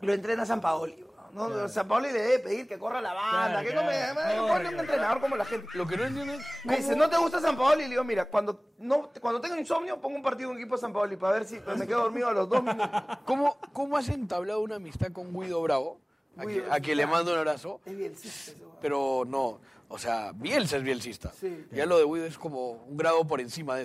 lo entrena San Paoli. ¿No? San Paoli le debe pedir que corra la banda, Claro, que no claro. Corre, ponle un claro. entrenador como la gente. Lo que no entiendo es. Me dice, ¿no te gusta San Paoli? Y le digo, mira, cuando, no, cuando tengo insomnio, pongo un partido en equipo de San Paoli para ver si me quedo dormido a los dos minutos. ¿Cómo, ¿Cómo has entablado una amistad con Guido Bravo? A, Guido, que, a quien le claro. mando un abrazo. Es bielcista. Pero no, o sea, Bielsa es bielcista. Sí. Ya lo de Guido es como un grado por encima de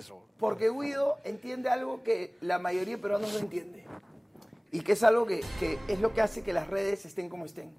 eso. Porque Guido entiende algo que la mayoría de peruanos no entiende. Y que es algo que, que es lo que hace que las redes estén como estén.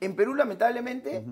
En Perú, lamentablemente,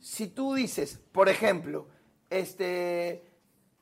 si tú dices, por ejemplo, este,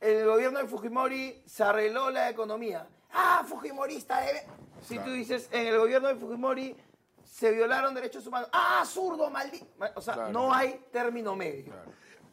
el gobierno de Fujimori se arregló la economía. Ah, Fujimorista debe... Si tú dices, en el gobierno de Fujimori se violaron derechos humanos. Ah, zurdo, maldito. O sea, Claro. no hay término medio.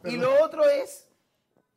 Y lo otro es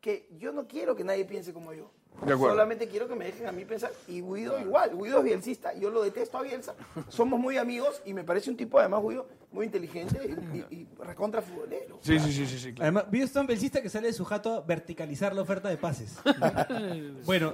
que yo no quiero que nadie piense como yo. De. Solamente quiero que me dejen a mí pensar. Y Guido igual. Guido es bielcista. Yo lo detesto a Bielsa. Somos muy amigos y me parece un tipo, además, Guido, muy inteligente y, y- y recontra futbolero. Sí, sí, sí, sí, sí, claro. Además, Video es tan belsista que sale de su jato a verticalizar la oferta de pases. bueno,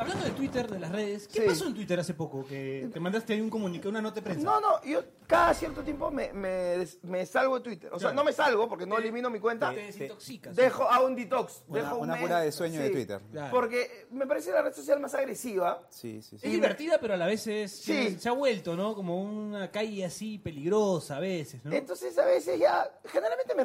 hablando de Twitter, de las redes, ¿qué Sí. pasó en Twitter hace poco? Que te mandaste ahí un comunicado, una nota de prensa. No, no, yo cada cierto tiempo me, me, salgo de Twitter. O sea, Claro. no me salgo porque no elimino mi cuenta. Te desintoxicas. Dejo a un detox. Una- dejo un una cura de sueño de Twitter. Claro. Porque me parece la red social más agresiva. Sí, sí, Es sí. divertida, pero a la vez es, Sí. se ha vuelto, ¿no? Como una calle así peligrosa a veces, ¿no? Entonces a veces ya, generalmente me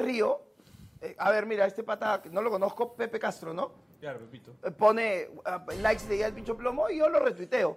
río. Eh, a ver, mira, este pata, que no lo conozco, Pepe Castro, ¿no? Claro, Pepito. Eh, Pone ah, likes de al Pincho Plomo y yo lo retuiteo.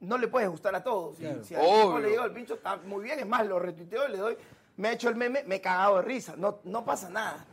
No le puede gustar a todos. Si- Claro. Si, a no Obvio. le digo al pincho, está muy bien. Es más, lo retuiteo, le doy, me ha hecho el meme, me he cagado de risa. No, no pasa nada.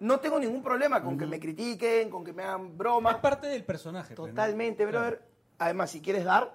No tengo ningún problema con que me critiquen, con que me hagan Es bromas. parte del personaje. pues, ¿no? Totalmente, brother. Además, si quieres dar,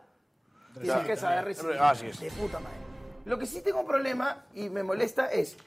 tienes que saber recibir. Así es. De puta madre. Lo que sí tengo un problema y me molesta es.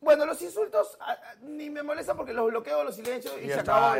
Bueno, los insultos ah, ah, ni me molesta porque los bloqueo, los silencio y Ya se acabó.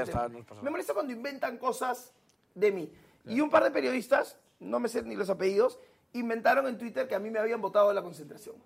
me molesta cuando inventan cosas de mí. Y un par de periodistas, no me sé ni los apellidos, inventaron en Twitter que a mí me habían votado de la concentración.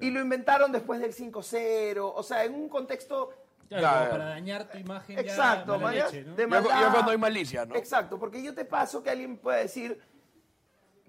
Y lo inventaron después del 5-0, o sea, en un contexto Claro, Ya, como ya. para dañar tu imagen Exacto, ya leche, ¿no? de Ya, maldad. ya cuando hay malicia, ¿no? Exacto, porque yo te paso que alguien pueda decir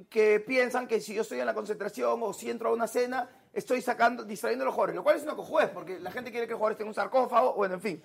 que piensan que si yo estoy en la concentración o si entro a una cena, estoy sacando, distrayendo a los jugadores, lo cual es una cojudez, porque la gente quiere que el jugador esté en un sarcófago, bueno, en fin.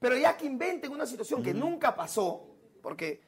Pero ya que inventen una situación que nunca pasó, porque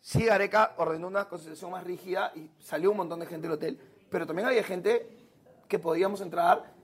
sí Gareca ordenó una concentración más rígida y salió un montón de gente del hotel, pero también había gente que podíamos entrar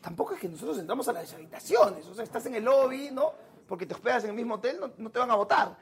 tampoco es que nosotros entramos a las habitaciones, o sea, estás en el lobby, ¿no? Porque te hospedas en el mismo hotel, no, no te van a votar.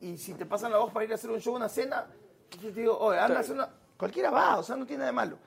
Y si te pasan la voz para ir a hacer un show, una cena, yo te digo, oye, anda a hacer una... Cualquiera va, o sea, no tiene nada de malo.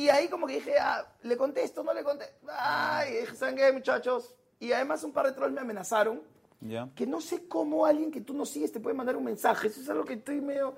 Y ahí como que dije, ah, ¿le contesto? ¿No le contesto? Ay, dije, ¿saben qué, muchachos? Y además un par de trolls me amenazaron, ¿Ya? que no sé cómo alguien que tú no sigues te puede mandar un mensaje. Eso es algo que estoy medio...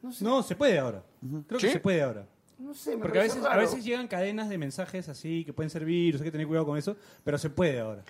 No sé, No, se puede ahora. Creo que ¿Sí? se puede ahora. no sé, me Porque a parece veces, a raro. veces llegan cadenas de mensajes así que pueden servir, o sea, hay que tener cuidado con eso, pero se puede ahora.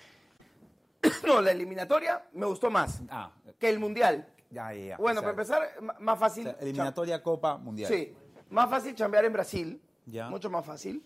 No, la eliminatoria me gustó más Ah, que el mundial. ya, ya, ya. Bueno, O sea, para empezar, más o fácil... sea, eliminatoria Copa Mundial. Sí, más fácil chambear en Brasil, Ya. mucho más fácil.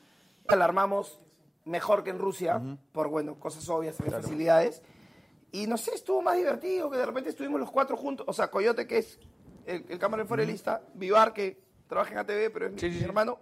Alarmamos mejor que en Rusia, por, bueno, cosas obvias, también facilidades. Y no sé, estuvo más divertido que de repente estuvimos los cuatro juntos. O sea, Coyote, que es el, el camarógrafo forelista, Vivar, que trabaja en ATV, pero es mi, Sí, mi sí. hermano,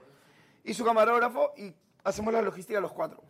y su camarógrafo, y hacemos la logística los cuatro.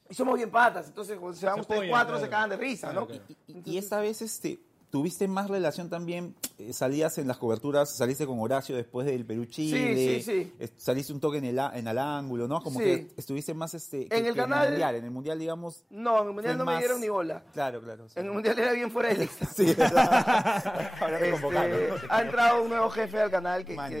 Y somos bien patas, entonces cuando se van ustedes apoyan, cuatro, claro. se cagan de risa, Claro, ¿no? claro. Y, y esta vez este, tuviste más relación también, eh, salías en las coberturas, saliste con Horacio después del Perú-Chile, Sí, sí, sí. saliste un toque en el, en el ángulo, ¿no? Como que estuviste más este, que- En el que canal- Mundial, en el Mundial, digamos. No, en el Mundial no me dieron ni bola. Claro, claro. En el Mundial era bien fuera de lista. Sí, Ahora Este, ha entrado un nuevo jefe al canal que, que-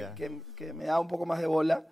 ya. que- que me da un poco más de bola.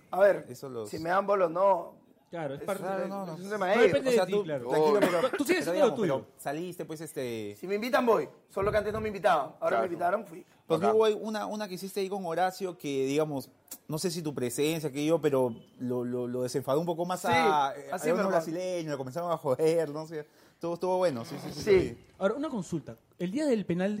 A ver, Eso los- si me dan bola o no, Claro, es parte Claro, es- no, no. es un tema de No ellos. depende O sea, de tú, ti, claro. tranquilo, pero, Tú sigues pero haciendo lo digamos, pero tuyo. saliste, pues, este... Si me invitan, voy. Solo que antes no me invitaban. Ahora me invitaron, fui. Porque hubo ahí una, una que hiciste ahí con Horacio que, digamos, no sé si tu presencia, que yo, pero lo, lo, lo desenfadó un poco más Sí, a, así a unos brasileños, lo comenzaron a joder, no sé. Todo estuvo bueno, sí, sí, sí. Sí, Ahora, una consulta. ¿El día del penal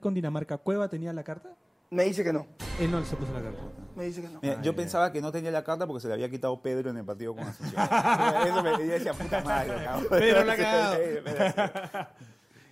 con Dinamarca, Cueva tenía la carta? me dice que no. Él no se puso la carta. Me dice que no. Mira, yo pensaba que no tenía la carta porque se le había quitado Pedro en el partido con Asunción. Eso me yo decía, puta madre. cabrón. Pedro la ha cagado.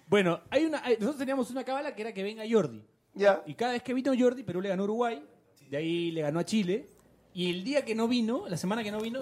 Bueno, hay una, hay- nosotros teníamos una cábala que era que venga Jordi. Ya. Y cada vez que vino Jordi, Perú le ganó a Uruguay, de ahí le ganó a Chile. Y el día que no vino, la semana que no vino,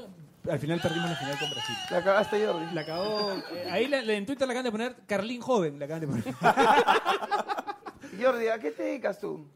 al final perdimos la final con Brasil. La cagaste, Jordi. La acabó. eh, ahí la- la- en Twitter le acaban de poner Carlín Joven. Le acaban de poner. Jordi, ¿a qué te dedicas tú?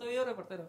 Soy video reportero.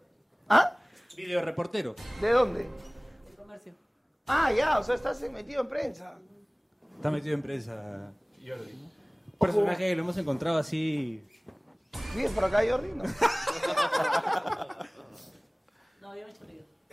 ¿Ah? Video reportero. ¿De dónde? de comercio. Ah, ya, o sea, estás metido en prensa. Está metido en prensa Jordi. Personaje que lo hemos encontrado así. ¿Vives por acá, Jordi? No. No, lío.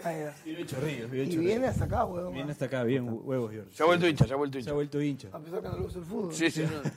Ah, ya. Vive en Chorrillos, vive Y Chorrillos. viene hasta acá, weón. Viene hasta acá, bien, huevos, George. Se ha vuelto hincha, se ha vuelto Se hincha. ha vuelto hincha. A pesar que no le gusta el fútbol. Sí, sí. no.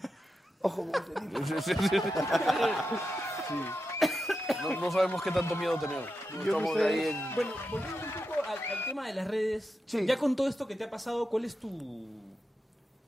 Ojo con este tipo. Sí, sí, sí. No, no sabemos qué tanto miedo tenemos. No Yo Estamos sé- ahí en... Bueno, volviendo un poco al, al tema de las redes, Sí. ya con todo esto que te ha pasado, ¿cuál es tu...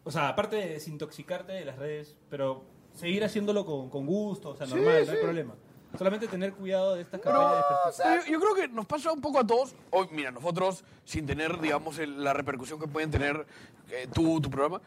O sea, aparte de desintoxicarte de las redes, pero seguir haciéndolo con, con gusto, o sea, Sí, normal, no sí. hay problema. Solamente tener cuidado de estas campañas de desprestigio. Yo, yo creo que nos pasa un poco a todos. Hoy, mira, nosotros, sin tener, digamos, el- la repercusión que pueden tener eh, tú, tu programa.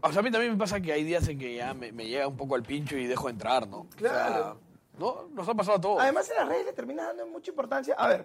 O sea, a mí también me pasa que hay días en que ya me, me llega un poco al pincho y dejo entrar, ¿no? Claro. O sea, ¿no? Nos ha pasado a todos. Además, en las redes le terminas dando mucha importancia. A ver.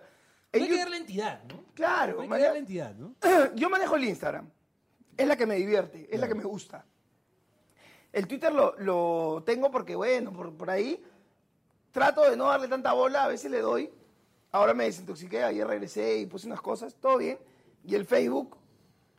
No hay que Yu- darle entidad, ¿no? Claro. No hay que darle entidad, ¿no? Yo manejo el Instagram. Es la que me divierte, es la que me gusta. El Twitter lo, lo tengo porque, bueno, por, por ahí trato de no darle tanta bola, a veces le doy. Ahora me desintoxiqué, ayer regresé y puse unas cosas, todo bien. Y el Facebook,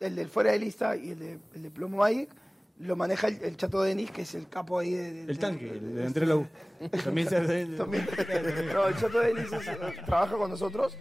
el del fuera de lista y el de, el de Plomo Magic, lo maneja el, el Chato Denis, que es el capo ahí de... de- El tanque, de- el delantero de la U. También se hace... También. No, el Chato Denis es- eh, trabaja con nosotros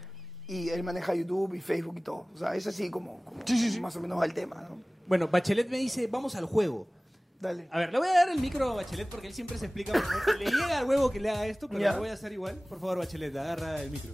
y él maneja YouTube y Facebook y todo. O sea, es así como, como más o menos va el tema, ¿no? Bueno, Bachelet me dice, vamos al juego. Dale. A ver, le voy a dar el micro a Bachelet porque él siempre se explica. mejor. Le llega al huevo que le haga esto, pero Ya. lo voy a hacer igual. Por favor, Bachelet, agarra el micro.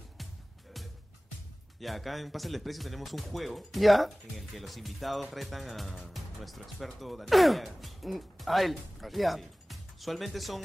Ya, acá en Pase el Desprecio tenemos un juego Ya. en el que los invitados retan a nuestro experto Daniel Arriaga. Mm, A él. Ya. Sí. Usualmente son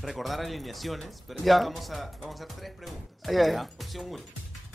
recordar alineaciones, pero Ya. vamos, a, vamos a hacer tres preguntas. Ay. Ya. Opción 1.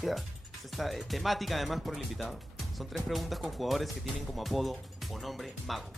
Ya. Esta eh, temática además por el invitado. Son tres preguntas con jugadores que tienen como apodo o nombre mago.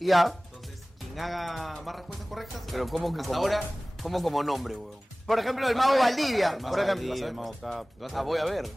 Ya. Entonces, quien haga más respuestas correctas, Pero ¿cómo que hasta como, ahora ¿cómo como nombre, weón? Por ejemplo, el mago Valdivia. Por ejemplo. Valdivia, Mago Cap. Ah, voy a ver.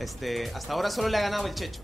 Este, hasta ahora solo le ha ganado el Checho.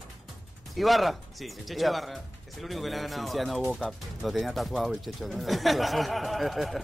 Ibarra. Sí, el Checho Ya. Barra es el único que le ha ganado. Cienciano Boca. Lo tenía tatuado el checho. ¿no?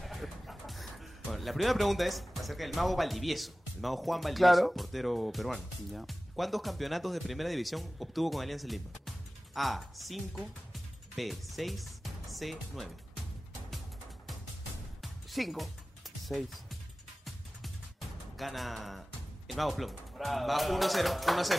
Bueno, la primera pregunta es acerca del mago Valdivieso, el mago Juan Valdivieso, Claro. portero peruano. Ya. ¿Cuántos campeonatos de primera división obtuvo con Alianza Lima? A, 5, B, 6, C, 9. Cinco. Seis. Gana el mago Plomo. Va 1-0, 1-0.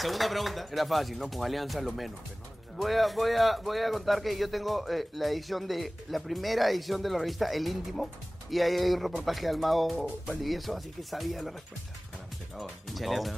Segunda pregunta. Era fácil, ¿no? Con Alianza lo menos, ¿no? Voy a, voy, a, voy a contar que yo tengo eh, la edición de la primera edición de la revista El Íntimo y ahí hay un reportaje al mago Valdivieso, así que sabía la respuesta. Caramba, te cagó, hincha. Alianza.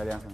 alianza.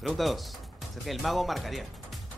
Pregunta 2. Acerca del mago Marcaría.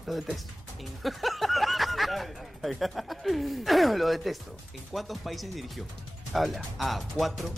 Lo detesto. ¿En, Lo detesto. en cuántos países dirigió? Habla. A, 4,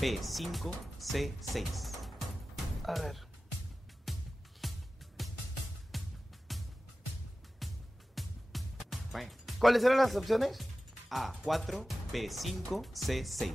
B, 5, C, 6. A ver. Bueno. ¿Cuáles eran las opciones? A, 4, B, 5, C, 6.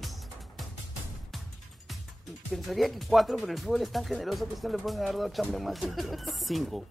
Pensaría que cuatro, pero el fútbol es tan generoso que esto le pueden haber dado chambre más. simple. Cinco.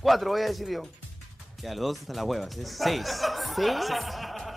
Cuatro, voy a decir yo. Ya, los dos están las huevas, es 6. ¿Seis?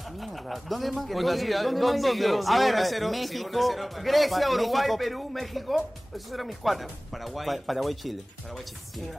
Mierda. ¿Dónde más? Así, ¿dónde ¿dónde- más dónde- dónde- A ver, cero, México, cero Grecia, Pa- Uruguay, México- Perú, México. Esos eran mis cuatro. Paraguay, Pa- Paraguay, Chile. Paraguay, Chile. Sí.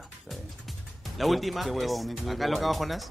La última, qué es, incluye acá lo acaba Jonás.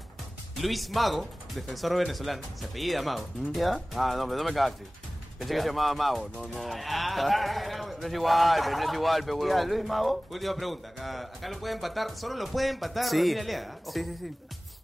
Luis Mago, defensor venezolano, se apellida Mago. ¿Ya? Ah, no, pero no me cagaste. Pensé que se llamaba Mago. No, no. No es igual, pero no es igual, pe Ya, huevón. Luis Mago. Última pregunta, acá, acá lo puede empatar, solo lo puede empatar Sí. Sí, sí, sí.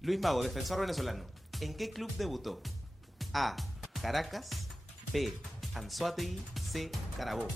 Luis Mago, defensor venezolano. ¿En qué club debutó? A. Caracas. B. Anzuategui. C. Carabobo.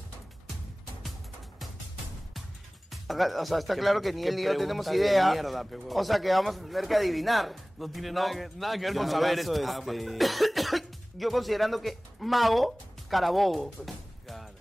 O sea, está claro que ni él ni yo tenemos idea. mierda, pe, huevón. o sea, que vamos a tener que adivinar. No tiene nada que, nada que ver con Yo saber lanzo, esto. este, Yo considerando que Mago, Carabobo. pues. Claro.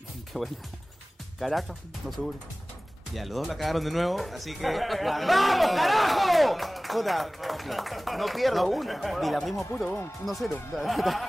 Qué buena. Caracas, no seguro. Ya, los dos la cagaron de nuevo, así que. ¡Vamos, carajo! Puta. No pierdo una. Vilarrismo puro, bon. 1-0.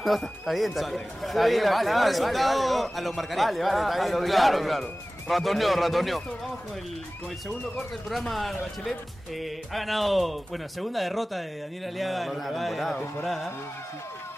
No, está bien, está bien. Está bien, vale, resultado vale, a lo marcaría. Vale, vale, está bien. Claro, Claro, claro. Ratoneó, ratoneó. Con esto Vamos con el, con el segundo corte del programa de Bachelet. Eh, ha ganado, bueno, segunda derrota de Daniel Aliaga en lo que va de la temporada.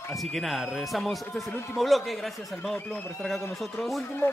Así que nada, regresamos. Este es el último bloque. Gracias al Mago Plomo por estar acá con nosotros. Último.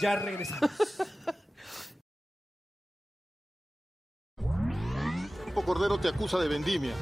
Ya regresamos. Cordero te acusa de vendimia.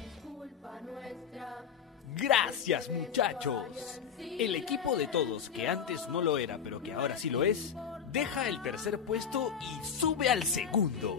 Es culpa nuestra. Gracias muchachos. El equipo de todos, que antes no lo era, pero que ahora sí lo es, deja el tercer puesto y sube al segundo.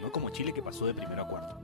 No como Chile que pasó de primero a cuarto.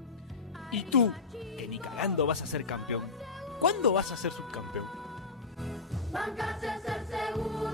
Y tú, que ni cagando vas a ser campeón, ¿cuándo vas a ser subcampeón? Bancarse es ser segundo,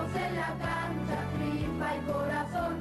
En la cancha tripa y corazón.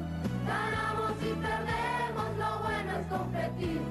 Ganamos y perdemos, lo bueno es competir.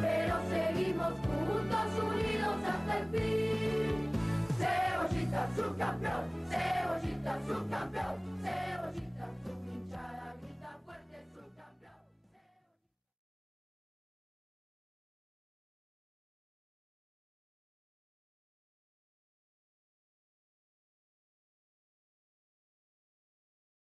Pero seguimos juntos, unidos hasta el fin. Cebollita subcampeón, cebollita subcampeón, cebollita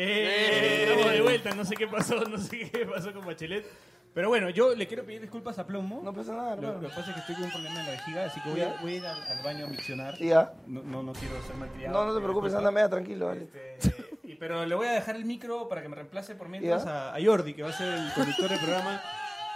Eh, estamos de vuelta, no sé qué pasó, no sé qué pasó con Bachelet. Pero bueno, yo le quiero pedir disculpas a Plomo. No pasa nada, Lo, hermano. lo que pasa es que estoy con un problema en la vejiga, así que voy a, voy a ir al, al baño a miccionar. Ya. No, no, no quiero ser malcriado. No, no te preocupes, anda media tranquilo, vale. Este, y- pero le voy a dejar el micro para que me reemplace por mientras a, a Jordi, que va a ser el conductor del programa.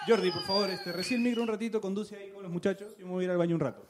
Jordi, por favor, este, recibe el micro un ratito, conduce ahí con los muchachos. Yo me voy a ir al baño un rato.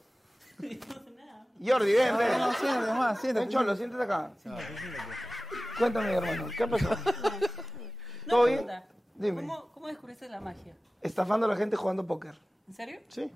Jordi, ven, ven. No, no, siéntate nomás, siéntate. Ven, Cholo, siéntate acá. Cuéntame, hermano, ¿qué pasó? ¿Todo bien? pregunta. Dime. ¿Cómo, ¿Cómo descubriste la magia? Estafando a la gente jugando póker. ¿En serio? Sí,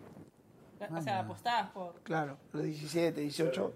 O sea, apostabas por... claro. A los 17, 18,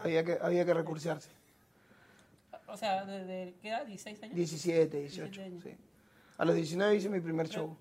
había que, había que recursearse. O sea, ¿desde qué edad? ¿16 años? 17, 18, años. sí. A los 19 hice mi primer show.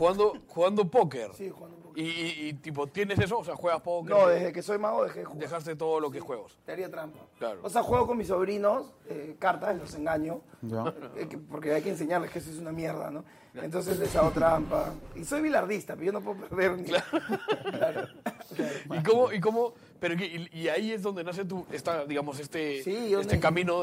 Jugando, jugando póker. Sí, jugando póker. Y, y- y, tipo, ¿tienes eso? O sea, juegas póker. No, desde que soy mago dejé de jugar. Dejaste todo lo que es juegos. Te haría trampa. Claro. O sea, juego con mis sobrinos, eh, cartas, los engaño. Ya. eh, que- porque hay que enseñarles que eso es una mierda, ¿no? Entonces les hago trampa. Y soy bilardista, pero yo no puedo perder ni. Claro. ¿Y cómo, y cómo, pero y, y ahí es donde nace tu, esta, digamos, este, Sí, este donde- camino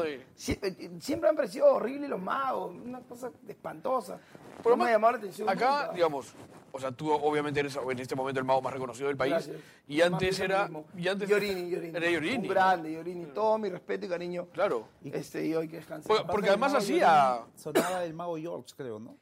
de... Sie- eh, siempre han parecido horribles los magos, una cosa espantosa. Pero me ha llamado la atención. Acá, nunca. digamos, o sea, tú obviamente eres en este momento el mago más reconocido del país. Gracias. Y antes Más era... Y antes Llorini, Llorini. Era Llorini. Un grande, Llorini. Todo mi respeto y cariño. Claro. Este, y hoy que descanse. Porque, porque además hacía... Sonaba el mago George, creo, ¿no?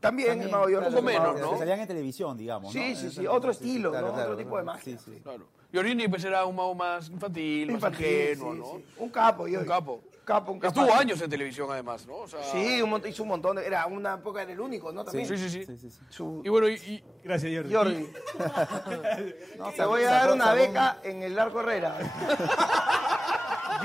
También, el mago George. Un poco menos. ¿no? Que salían en televisión, digamos, Sí, ¿no? sí, sí, otro estilo, claro, ¿no? claro, Otro tipo de claro. magia. Sí, sí. Claro. Llorini pues era un mago más infantil, más ingenuo, sí, ¿no? sí. Un capo, yo. Un capo. Capo, un capo. Estuvo años en televisión además, ¿no? O sea, Sí, un montón, hizo un montón. de- era una época, era el único, ¿no? También. Sí, sí, sí. Sí, sí, sí. Su- Y bueno, y, y- Gracias, Jordi. Jordi. No, Te voy a dar una beca en el Arco Herrera.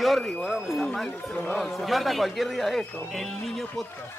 Jordi, weón, está mal. weón. Se mata cualquier día de esto. El niño podcast.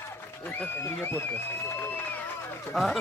El niño podcast. ¿Ah?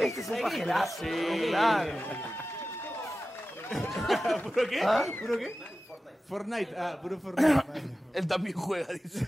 Este es un pajerazo. Claro. ¿Puro qué? ¿Ah? ¿Puro qué? Fortnite. Ah, puro Fortnite. él también juega, dice.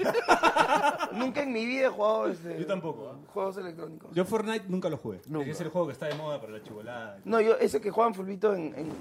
Nunca en mi vida he jugado este, Yo tampoco. ¿eh? juegos electrónicos. Yo Fortnite nunca lo jugué. Es el juego que está de moda para la chivolada. No, yo ese que juegan fulbito en, en,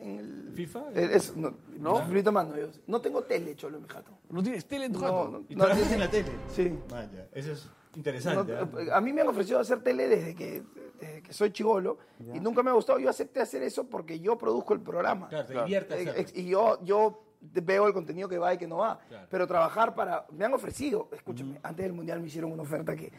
en el... ¿FIFA? el- eso, no, no, fulbito más no, yo no tengo tele, cholo, en mi jato. ¿No tienes tele en tu No, jato? no, ¿Y no, trabajas en la tele? Sí. Vaya, eso es No, interesante. a mí me han ofrecido hacer tele desde que, desde que soy chivolo y nunca me ha gustado. Yo acepté hacer eso porque yo produzco el programa. Claro, te divierte hacerlo. ex- Y yo, yo veo el contenido que va y que no va. Claro. Pero trabajar para... Me han ofrecido, escúchame, antes del Mundial me hicieron una oferta que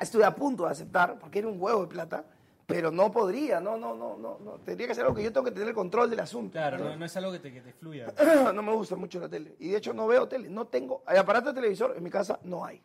estuve a punto de aceptar porque era un huevo de plata, pero no podría, no, no, no, no, no. Tendría que ser algo que yo tengo que tener el control del asunto. Claro, no, no es algo que te, que te fluya. no me gusta mucho la tele. Y de hecho no veo tele, no tengo... Hay aparato de televisor, en mi casa no hay.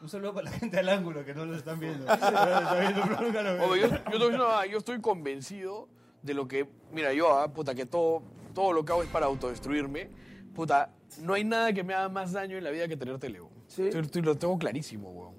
Un saludo para la gente al ángulo que no lo están viendo. No lo están viendo, pero nunca lo ven. Oye, yo, yo, verdad, yo estoy convencido de lo que. Mira, yo, ah, puta, que todo, todo lo que hago es para autodestruirme. Puta, no hay nada que me haga más daño en la vida que tener tele, weón. Sí. Estoy- estoy- lo tengo clarísimo, weón.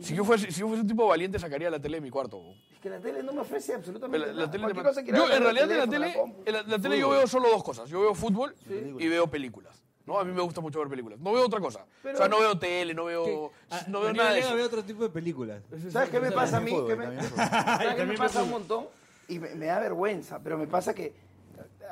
Si yo, fuese, si yo fuese un tipo valiente, sacaría la tele de mi cuarto, weón. Es que la tele no me ofrece absolutamente La, la nada. tele te- cosa que yo, en realidad, en la tele, en la, la tele yo veo solo dos cosas. Yo veo fútbol y veo películas. ¿No? A mí me gusta mucho ver películas. No veo otra cosa. Pero- o sea, no veo tele, no veo, Ah, no veo nada de Lega eso. ve otro tipo de películas. ¿Sabes qué me pasa a mí? Que me. ¿Sabes qué me pasa un montón? Y me, me da vergüenza, pero me pasa que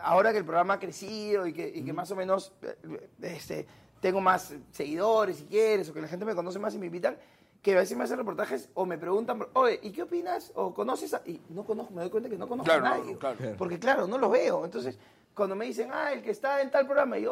ahora que el programa ha crecido y que, y que más o menos eh, este, tengo más seguidores, si quieres, o que la gente me conoce más y me invitan, que a veces me hacen reportajes o me preguntan, oye, ¿y qué opinas? O conoces a... Y no conozco, me doy cuenta que no conozco Claro, a nadie. no, claro. Porque claro, no los veo. Entonces, cuando me dicen, ah, el que está en tal programa, y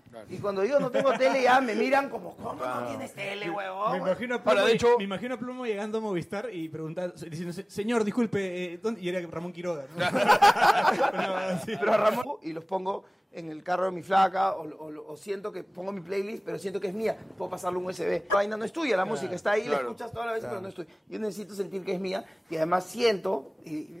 yo, Y cuando digo no tengo tele, ya me miran como, ¿cómo no tienes tele, huevón? Me imagino, a Ahora, Plomo, de hecho- me imagino a Plomo llegando a Movistar y preguntando, diciendo, señor, disculpe, eh, ¿dónde? y era Ramón Quiroga. ¿no? Pero, a Ramón y los pongo en el carro de mi flaca o, o- o siento que pongo mi playlist, pero siento que es mía. Puedo pasarle un USB. La vaina no es tuya, la música está ahí, la Claro. escuchas todas las veces, pero no es tuya. Yo necesito sentir que es mía y además siento, y,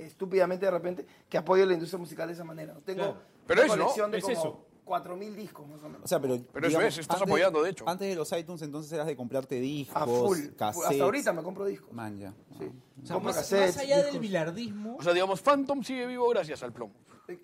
estúpidamente de repente, que apoyo la industria musical de esa manera. Tengo Claro. Pero una es, ¿no? colección de Es como eso. 4.000 discos, más o menos. O sea, pero. Pero eso es, estás apoyando, de hecho. Antes de los iTunes, entonces eras de comprarte discos, a full. cassettes. Hasta ahorita me compro discos. Man, ya. Sí. O sea, más, cassettes, más allá del bilardismo, O sea, digamos, Phantom sigue vivo gracias al plomo.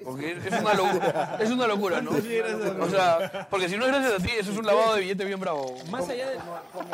Porque es una locura, es una locura ¿no? O sea, porque si no es gracias a ti, eso es un lavado de billete bien bravo. más allá de... Como, como,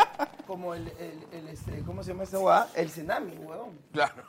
como el, el, el, este, ¿cómo se llama esta hueá? El Cenami, huevón. Claro.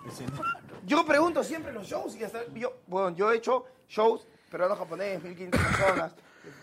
Yo pregunto siempre en los shows y hasta yo, bueno, yo he hecho shows peruano japonés, 1500 personas,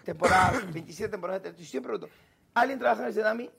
temporadas, 27 temporadas, de tele- y siempre pregunto, ¿alguien trabaja en el Cenami?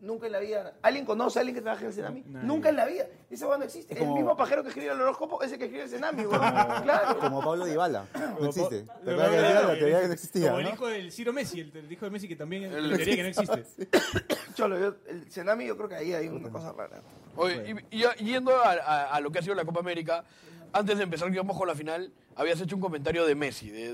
Nunca en la vida. ¿Alguien conoce a alguien que trabaja en el Cenami? Nunca en la vida. Ese hueón no existe. Es El como- mismo pajero que escribe el horóscopo es el que escribe el Cenami, huevón. Claro. Como Pablo Dybala. No existe. ¿Te acuerdas que decía la teoría que no el existía? Como el ¿no? hijo del Ciro Messi, el, el hijo de Messi que también es El- la teoría que no existe. Cholo, yo- el Cenami yo creo que ahí hay una cosa rara. Oye, y, y- yendo a, a- a lo que ha sido la Copa América, antes de empezar, digamos, con la final, habías hecho un comentario de Messi, de,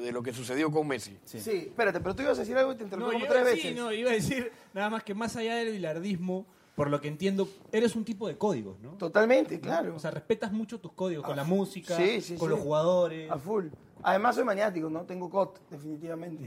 de lo que sucedió con Messi. Sí. espérate, pero tú ibas a decir algo y te interrumpí No, como yo, tres sí, veces. no, iba a decir nada más que más allá del bilardismo, por lo que entiendo, eres un tipo de códigos, ¿no? Totalmente, claro. O sea, respetas mucho tus códigos con la música, sí, sí, con sí. los jugadores. A full. Además soy maniático, ¿no? Tengo COT, definitivamente.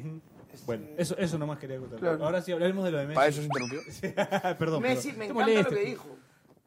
Este, Bueno, eso, eso nomás quería contar. Claro. Ahora sí hablaremos de lo de Messi. ¿Para eso se interrumpió? perdón. Messi, perdón. me encanta lo que dijo.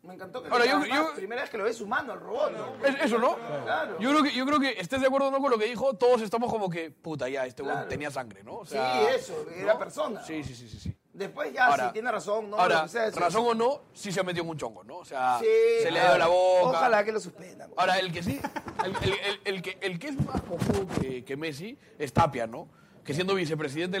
Me encantó que Ahora, yo- yo- primera vez que lo ves humano al robot, ¿no? Es- eso, ¿no? Claro. Yo creo, que, yo creo que estés de acuerdo o no con lo que dijo, todos estamos como que, puta, ya, este Claro. tenía sangre, ¿no? O Sí, eso, era ¿no? persona. Sí, sí, sí, sí. sí. Después ya, Ahora- si tiene razón, no, Ahora, sea, razón o no, sí se ha metido en un chongo, ¿no? O sea, Sí, se le ha ido la boca. Ojalá que lo suspendan. güey. Ahora, el que sí, el, el- el- el que, el que es más cojudo que, que Messi es Tapia, ¿no? Que siendo vicepresidente de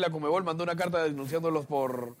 la Comebol mandó una carta denunciándolos por,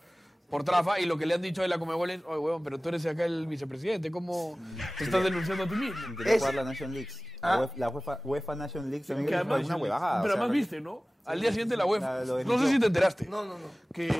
por trafa y lo que le han dicho de la Comebol es, oye, huevón, pero tú eres acá el vicepresidente, ¿cómo te estás denunciando a ti mismo? Quería Es- jugar la Nation League. Ah. La, UEFA, la UEFA, UEFA Nation League también Que es además- una huevada. pero o sea, además viste, ¿no? Al día siguiente la UEFA. La- no sé si te enteraste. No, no, no. que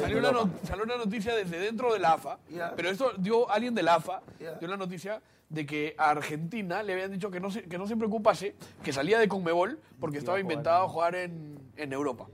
salió una, no- salió una noticia desde dentro de la AFA, pero esto dio alguien de la AFA, dio la noticia de que a Argentina le habían dicho que no se, que no se preocupase, que salía de Conmebol porque estaba inventado a jugar en, en Europa.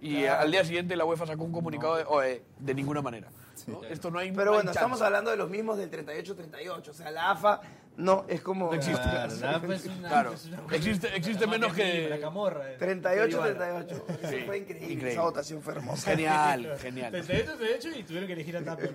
Y al día siguiente la UEFA sacó un comunicado de, "Oye, de ninguna manera. ¿no? Esto no hay Pero hay bueno, chance". estamos hablando de los mismos del 38-38. O sea, la AFA no es como. No existe. Claro, nada, pues, una- Claro. es una- Existe, existe menos que... La camorra. eh. 38-38. Eso Sí, fue increíble. increíble. Esa votación fue hermosa. Genial, genial. 38, de hecho, y tuvieron que elegir a Tapia.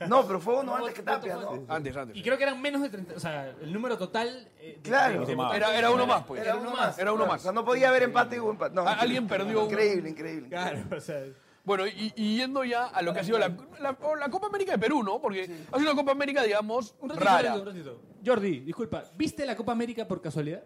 ¿no? No, pero fue uno antes que Tapia, ¿no? Antes, antes. Y creo que eran menos de 30. O sea, el número total. eh, Claro. de- de Era- Era, era uno más, pues. Era uno más. Era uno Claro, más. O sea, no podía haber empate y hubo empate. No, alguien perdió Increíble, increíble. Claro, o sea. Bueno, y, y yendo ya a lo que ha sido la, la- o la Copa América de Perú, ¿no? Porque ha sido una Copa América, digamos, Un ratito, rara. un ratito, un ratito. Jordi, disculpa, ¿viste la Copa América por casualidad?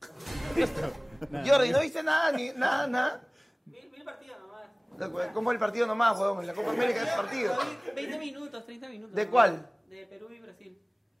Jordi, ¿no viste nada? Ni, nada, nada. Vi, vi el partido nomás. ¿Cómo el partido nomás, huevón? En la Copa América es partido. Vi 20 minutos, 30 minutos. ¿De nomás. cuál? De Perú y Brasil.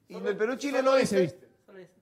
¿Y el Perú-Chile no ese viste? viste. Solo ese.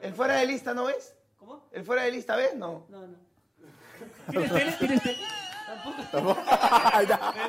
¿El fuera de lista no ves? ¿Cómo? ¿El fuera de lista ves? No. No, no. ¿Tienes tele? ¿Tienes tele?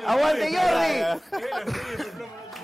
¡Aguante, Jordi!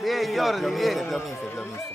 Bien, Jordi, bien.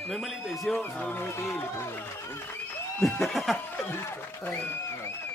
No es mala intención, solo no tele.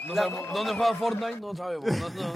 No sabemos, ¿Dónde juega Fortnite? No sabemos. No, no.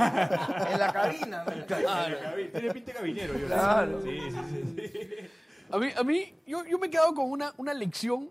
En la cabina. en la cabina. Tiene pinta de cabinero, yo. Claro. Sí, sí, sí. sí. A mí, a mí yo, yo me he quedado con una, una lección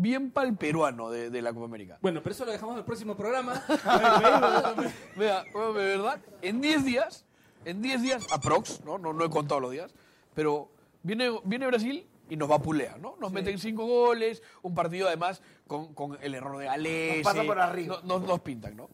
bien pal peruano de, de la Copa América. Bueno, pero eso lo dejamos en el próximo programa. Vea, bueno, de verdad, en 10 días, en 10 días, aprox, ¿no? ¿no? No he contado los días, pero viene, viene Brasil y nos vapulea, ¿no? Nos meten 5 goles, un partido además con, con el error de Galese. Nos pasa por arriba. no- Nos, nos pintan, ¿no?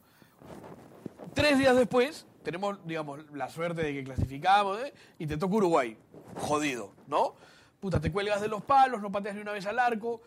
Tres días después, tenemos, digamos, la suerte de que clasificamos, ¿eh? Y te toca Uruguay. Jodido, ¿no? Puta, te cuelgas de los palos, no pateas ni una vez al arco.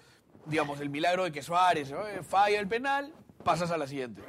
Digamos, el milagro de que Suárez ¿no? Eh, falla el penal, pasas a la siguiente.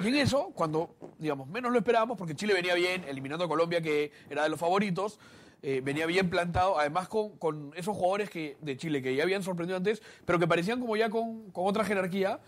Y en eso, cuando, digamos, menos lo esperábamos, porque Chile venía bien, eliminando a Colombia, que era de los favoritos, eh, venía bien plantado, además con, con esos jugadores que, de Chile que ya habían sorprendido antes, pero que parecían como ya con, con otra jerarquía.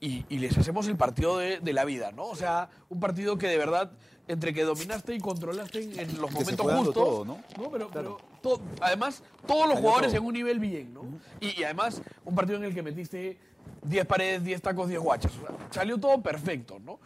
y, y les hacemos el partido de, de la vida, ¿no? O sea, un partido que de verdad, entre que dominaste y controlaste en, los momentos justos, todo, ¿no? Pero, Claro. pero to- además, todos los jugadores en un nivel bien, ¿no? y, y además, un partido en el que metiste 10 paredes, 10 tacos, 10 guachas. O sea, salió todo perfecto, ¿no?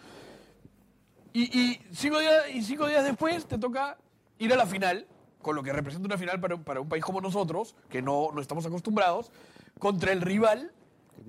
Y, y cinco días, y cinco días después te toca ir a la final, con lo que representa una final para, un- para un país como nosotros, que no, no estamos acostumbrados, contra el rival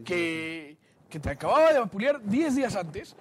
que, que te acababa de vapulear 10 días antes.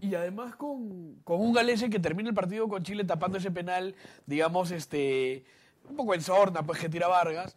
Y además con, con un galese que termina el partido con Chile tapando ese penal, digamos, este un poco en sorna, pues que tira Vargas,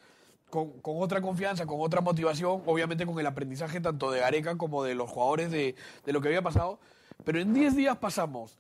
con, con otra confianza, con otra motivación, obviamente con el aprendizaje tanto de Gareca como de los jugadores de, de lo que había pasado. Pero en 10 días pasamos,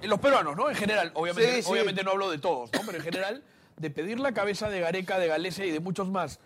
en los peruanos, ¿no? En general, obviamente, Sí, sí. obviamente no hablo de todos, ¿no? Pero en general, de pedir la cabeza de Gareca, de Galese y de muchos más,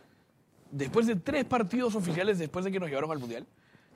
después de tres partidos oficiales después de que nos llevaron al Mundial,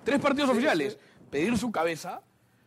tres partidos oficiales, pedir su cabeza,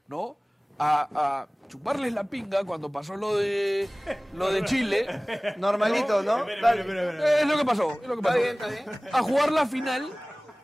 ¿no? A, a chuparles la pinga cuando pasó lo de lo de Chile. Normalito, ¿no? Es lo que pasó, es lo que Está bien, está bien. A jugar la final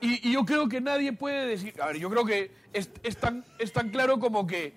y, y yo creo que nadie puede decir, a ver, yo creo que es, es tan, es tan claro como que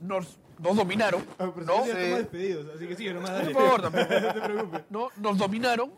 nos, nos dominaron, Ah, pero ¿no? despedidos, así que sigue nomás, No dale. importa, pero- no te preocupes. ¿no? Nos dominaron,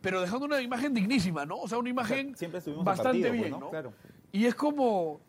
pero dejando una imagen dignísima, ¿no? O sea, una imagen Siempre bastante partido, pues, bien, ¿no? ¿no? Claro. Y es como,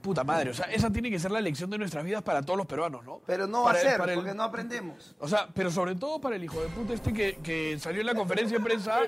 puta madre, o sea, esa tiene que ser la lección de nuestras vidas para todos los peruanos, ¿no? Pero no va a el- ser, para el- porque no aprendemos. O sea, pero sobre todo para el hijo de puta este que, que salió en la conferencia de prensa.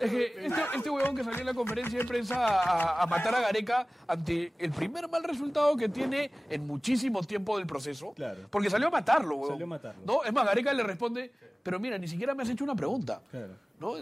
Es que este, este huevón que salió en la conferencia de prensa a, a matar a Gareca ante el primer mal resultado que tiene en muchísimo tiempo del proceso. Claro. Porque salió a matarlo, huevón. Salió a matarlo. ¿No? Es más, Gareca le responde, pero mira, ni siquiera me has hecho una pregunta. Claro. ¿no?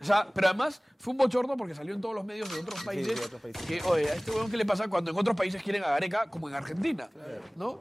O sea, pero además fue un bochorno porque salió en todos los medios de otros países. de otros países. Que, oye, a este huevón, ¿qué le pasa cuando en otros países quieren a Gareca, como en Argentina? ¿No?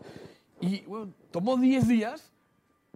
Y, bueno, tomó 10 días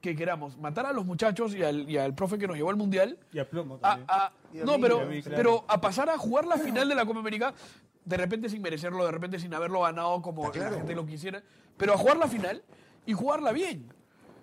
que queramos matar a los muchachos y al, y al profe que nos llevó al Mundial. Y a plomo a- también. a- Y a no, mí, pero, a mí, claro. pero a pasar a jugar la final de la Copa América, de repente sin merecerlo, de repente sin haberlo ganado como la gente lo quisiera, pero a jugar la final y jugarla bien.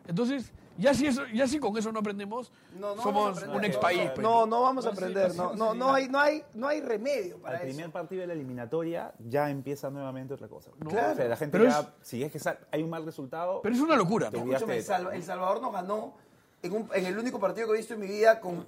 Entonces, ya si, eso, ya si con eso no aprendemos, No, no vamos a somos aprender. un ex país. pues. No, no vamos a aprender. sí, No, no, no hay, no hay, no hay remedio para Al primer eso. partido de la eliminatoria ya empieza nuevamente otra cosa. Claro. O sea, la gente Pero ya, es- si es que hay un mal resultado, Pero es una locura, El Salva- El Salvador nos ganó en, un- en el único partido que he visto en mi vida con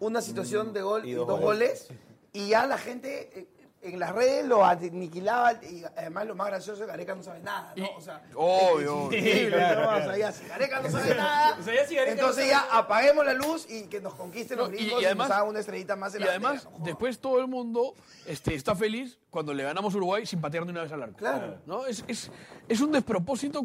una situación de gol Y y dos dos, goles. goles. Y ya la gente eh, en las redes lo aniquilaba. Y además lo más gracioso es que Gareca no sabe nada, ¿no? Y- O sea, obvio. es ¿no? O sea, ya, si Gareca no sabe nada, O sea, ya si no entonces sabe ya apaguemos la luz y que nos conquisten los No, y- gringos y y, además- nos hagan una estrellita más en Y la además, bandera, no después todo el mundo este, está feliz cuando le ganamos a Uruguay sin patear ni una vez al arco. Claro. ¿no? Es, es, es un despropósito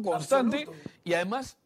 constante Absoluto. y además,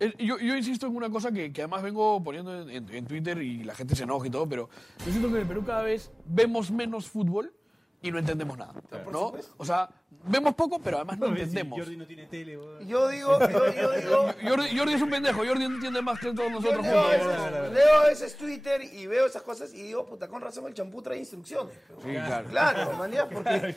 eh, yo, yo insisto en una cosa que, que además vengo poniendo en, en- en Twitter y la gente se enoja y todo, pero yo siento que en el Perú cada vez vemos menos fútbol y no entendemos nada. ¿no? O sea, vemos poco, pero además no No, entendemos. Jordi no tiene tele. Yo digo, yo, yo digo, Jordi, Jordi es un pendejo, Jordi entiende más que todos Yo nosotros leo, a juntos. veces, leo a veces Twitter y veo esas cosas y digo, puta, con razón el champú trae instrucciones. Sí, claro. Claro, manía, porque,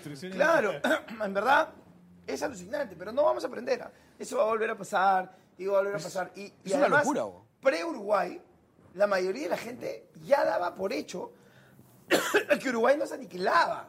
claro, en verdad es alucinante, pero no vamos a aprender. Eso va a volver a pasar y va a volver a pasar. Y, y es una además, locura, pre-Uruguay, la mayoría de la gente ya daba por hecho que Uruguay nos aniquilaba.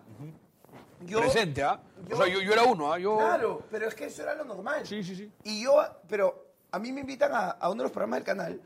Yo- Presente, ¿ah? yo- o sea, yo, yo era uno, ¿ah? Yo... Claro, pero es que eso era lo normal. Sí, sí, sí. Y yo, pero a mí me invitan a, a uno de los programas del canal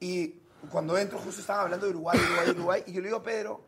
y cuando entro justo estaban hablando de Uruguay, Uruguay, Uruguay, y yo le digo a Pedro,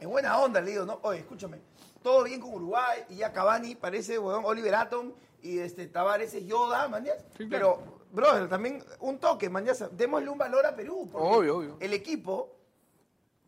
en buena onda, le digo, no, oye, escúchame, todo bien con Uruguay, y ya Cavani parece, weón, Oliver Atom, y este, Tavares es Yoda, Sí, claro. pero, brother, también un toque, mañas, démosle un valor a Perú, porque Obvio, obvio. el equipo,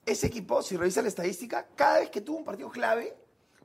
ese equipo, si revisa la estadística, cada vez que tuvo un partido clave,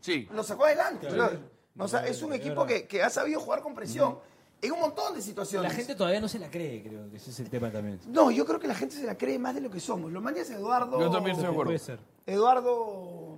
Sí. lo sacó adelante. brother. O sea, es un equipo que, que ha sabido jugar con presión en un montón de situaciones. La gente todavía no se la cree, creo que ese es el tema también. No, yo creo que la gente se la cree más de lo que somos. Lo mañas Eduardo. Yo también estoy de acuerdo. Puede ser. Eduardo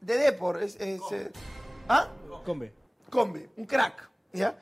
de Depor. Es, es, eh, ¿Ah? Combe. Combe, un crack. ¿Ya?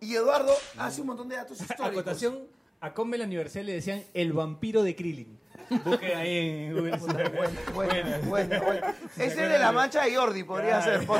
Y Eduardo hace un montón de datos históricos. Acotación, a Combe en la universidad le decían el vampiro de Krillin. Busque ahí en Google. Bueno, bueno, bueno, bueno. Ese de la mancha de Jordi podría ser.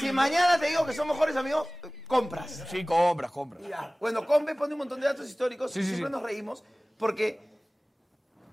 Si mañana te digo que son mejores amigos, compras. Sí, compras, compras. Ya. Bueno, Combe pone un montón de datos históricos Sí, y sí, siempre sí. nos reímos porque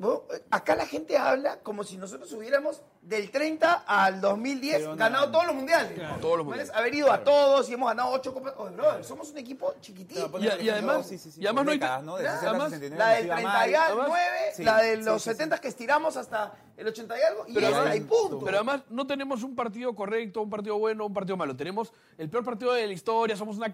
¿no? Acá la gente habla como si nosotros hubiéramos del 30 al 2010 no, ganado todos los mundiales. Claro. Todos los mundiales. Haber ido a todos y hemos ganado ocho copas. Oh, somos un equipo pues, chiquitito. Y, y, además, sí, sí, sí, y además no hay. La del 39, Sí, la de los sí, 70 que estiramos hasta el 80 y algo, y Pero esa además- y punto. Pero además no tenemos un partido correcto, un partido bueno, un partido malo. Tenemos el peor partido de la historia, somos una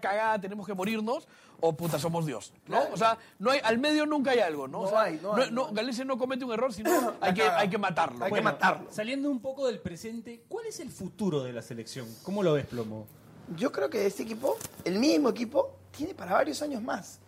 cagada, tenemos que morirnos, o puta, somos Dios. ¿no? O sea, no hay, al medio nunca hay algo, ¿no? No O sea, hay, no hay, no hay. Galese no comete un error, sino hay que, hay que matarlo. Hay que matarlo. Saliendo un poco del presente, ¿cuál es el futuro de la selección? ¿Cómo lo ves, Plomo? Yo creo que este equipo, el mismo equipo, tiene para varios años más.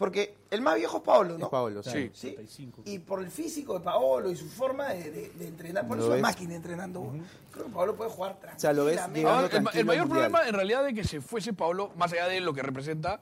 Porque el más viejo es Paolo, ¿no? Es Paolo, sí. Sí. Sí. 35. Y por el físico de Paolo y su forma de, de- de entrenar, por eso es máquina entrenando. Creo que Paolo puede jugar tranquilamente. sea, lo ves Ahora, el, el mayor problema en realidad de que se fuese Pablo, más allá de lo que representa,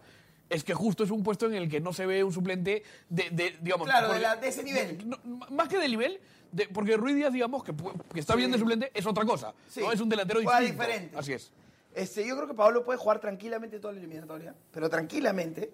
es que justo es un puesto en el que no se ve un suplente de, de, digamos... Claro, de la- de ese nivel. no, más que de nivel, de- porque Ruiz Díaz, digamos, que, que está bien de suplente, es otra cosa. Sí. ¿no? Es un delantero Juega distinto. diferente. Así es. Este, yo creo que Pablo puede jugar tranquilamente toda la eliminatoria, pero tranquilamente.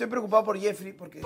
Estoy preocupado por Jeffrey porque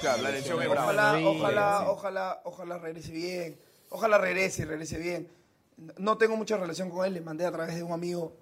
Claro, la elección es brava. ojalá, ojalá, ojalá, ojalá regrese bien. Ojalá regrese y regrese bien. No tengo mucha relación con él, le mandé a través de un amigo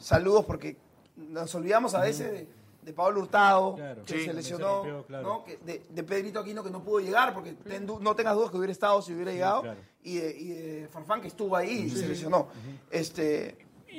saludos porque nos olvidamos a veces de, de Pablo Hurtado, Claro. que Sí, se lesionó, rompió, claro. ¿no? Que de, de Pedrito Aquino que no pudo llegar, porque ten no tengas dudas que hubiera estado si hubiera llegado, claro. y, de, y de Farfán que estuvo ahí y se lesionó. este,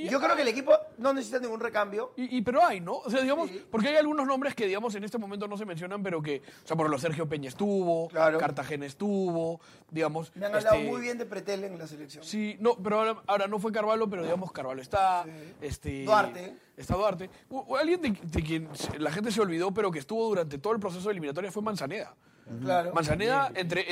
yo creo que el equipo no necesita ningún recambio. Y, y- pero hay, ¿no? O sea, digamos, Sí. porque hay algunos nombres que, digamos, en este momento no se mencionan, pero que, o sea, por ejemplo, Sergio Peña estuvo, Claro. Cartagena estuvo, digamos. Me han hablado este, muy bien de Pretel en la selección. Sí, no, pero ahora, ahora no fue Carvalho, pero digamos Carvalho está. Sí. Este, Duarte. Está Duarte. U- alguien de, de quien la gente se olvidó, pero que estuvo durante todo el proceso de eliminatoria fue Manzaneda. Claro. Manzaneda, entre,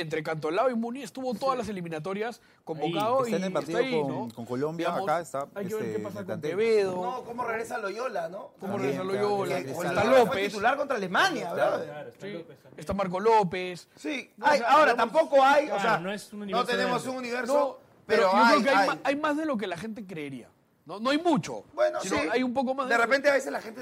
entre Cantolao y Muni, estuvo todas las eliminatorias convocado Está en y el partido está ahí, con- ¿no? con Colombia, acá está, Hay que ver este, qué pasa con. Quevedo. No, cómo regresa Loyola, ¿no? ¿Cómo También, regresa claro, Loyola? Con Está López. titular contra Alemania. Claro, está Sí, López está Marco López. Sí, No, hay- o sea, ahora tampoco hay, o Claro, sea, no es un no universo tenemos un universo, No, pero, pero, yo hay, creo que hay, hay. ma- hay más de lo que la gente creería. No, no hay mucho. Bueno, sino sí. hay un poco más de de repente a veces la gente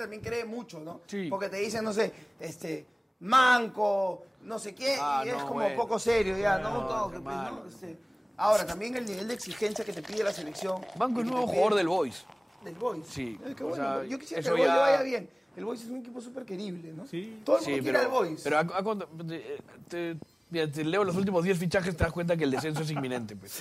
también cree mucho, ¿no? Sí. Porque te dicen, no sé, este, manco, no sé qué, Ah, y es no, como bueno. poco serio ya, ¿no? No, Todo, que, pues. ¿no? Este, ahora, también el nivel de exigencia que te pide la selección. Banco y es que nuevo jugador del Boys. Del Boys. Sí, Eh, bueno. sea, Yo quisiera que el Boys ya- le vaya bien. El Boys es un equipo súper querible, ¿no? Sí. Todo el mundo Sí, quiere pero, al Boys. pero a- a cuando- te, te- mira, te leo los últimos 10 fichajes, te das cuenta que el descenso es inminente. Pues.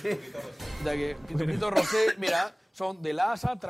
O sea que Pituquito Rosell, mira, son de Laza, el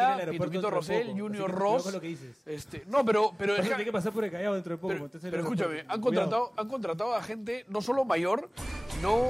aeropuerto Pituquito Rosell, Junior Ross. lo que dices. Este, no, pero, pero, que- tiene que pasar por el Callao dentro de poco. pero, entonces pero escúchame, han Cuidado. contratado, han contratado a gente no solo mayor, sino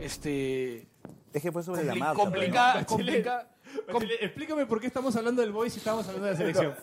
este, Es que fue sobre la compli- marcha. complicada, Bachelet. complicada. Explícame por qué estamos hablando del Boys y estamos hablando de la selección.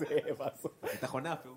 Tajonafe.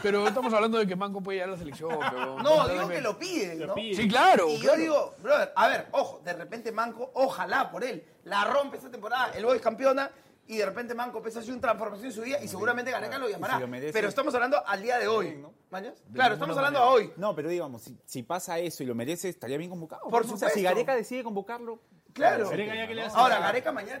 Pero estamos hablando de que Manco puede llegar a la selección. pero- No, digo que lo pide, Lo ¿no? Sí, claro. Y yo digo, brother, a ver, ojo, de repente Manco, ojalá por él, la rompe esta temporada, el Boys campeona, y de repente Manco empieza a hacer una transformación en su vida y seguramente Gareca lo llamará. Si lo merece. Pero estamos hablando al día de hoy, ¿mañas? Claro, estamos hablando a hoy. No, pero digamos, si, si pasa eso y lo merece, estaría bien convocado. Por O sea, supuesto. si Gareca decide convocarlo, Claro. Gareca ya que le hace- Ahora, Gareca mañana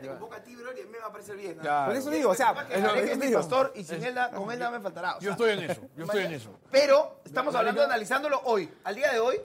te convoca a ti, bro, y a mí me va a parecer bien. ¿no? Claro. por eso digo, o sea, que eso- Gareca eso es mi digo. pastor y sin él, con él nada me faltará. o Yo sea, estoy en eso, yo estoy en eso. Pero estamos hablando, analizándolo hoy. Al día de hoy,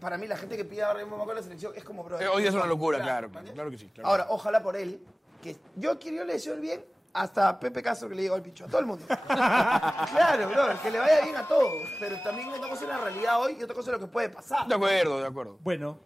para mí la gente que pide ahora mismo Manco en la selección es como, bro. Eh, hoy es una locura, claro, claro, claro que sí. claro. Ahora, ojalá por él, que yo quiero yo le deseo el bien hasta a Pepe Castro que le llegó al pincho, a todo el mundo. claro, bro, que le vaya bien a todos. Pero también una cosa es la realidad hoy y otra cosa es lo que puede pasar. De acuerdo, de acuerdo. Bueno,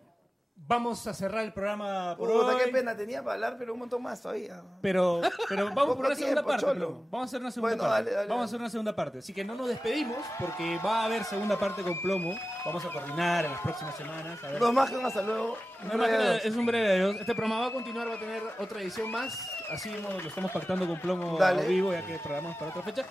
vamos a cerrar el programa por Puta, hoy. qué pena tenía para hablar, pero un montón más todavía. Pero, pero vamos por una segunda tiempo, parte. cholo. Vamos a hacer una segunda Bueno, parte. dale, dale. Vamos a hacer una segunda parte. Así que no nos despedimos porque va a haber segunda parte con Plomo. Vamos a coordinar en las próximas semanas. A ver. Dos más que un hasta luego. No, no, que es un breve adiós. Este programa va a continuar, va a tener otra edición más. Así hemos- lo estamos pactando con Plomo Dale. a vivo, ya que programamos para otra fecha.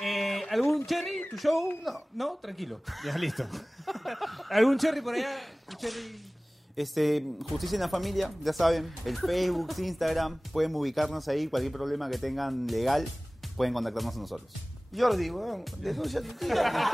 Eh, ¿Algún cherry? ¿Tu show? No. No, tranquilo. Ya listo. ¿Algún cherry por allá? ¿Un cherry? Este, Justicia en la Familia, ya saben, el Facebook, Instagram, pueden ubicarnos ahí, cualquier problema que tengan legal, pueden contactarnos a nosotros. Jordi, weón, denuncia a tu tía.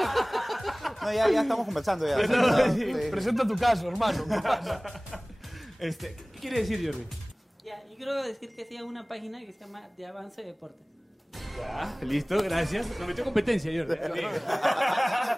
No, ya, ya estamos conversando ya. sí. Sí. Presenta tu caso, hermano. ¿Qué pasa? Este, ¿Qué quiere decir, Jordi? Ya, yo quiero decir que sigan una página que se llama De Avance Deportes. Ya, listo, gracias. Nos metió competencia, Jordi.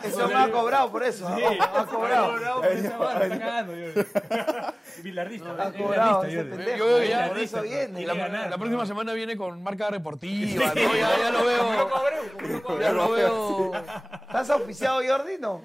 Eso me ha cobrado por eso. Sí, ¿no? Me ha cobrado. por esa barra, está cagando, Jordi. Bilardista, Me ha cobrado. Yo veo ya- Por eso viene. La, próxima semana viene con marca deportiva. Ya, lo veo. Ya lo veo. ¿Estás auspiciado, Jordi? No.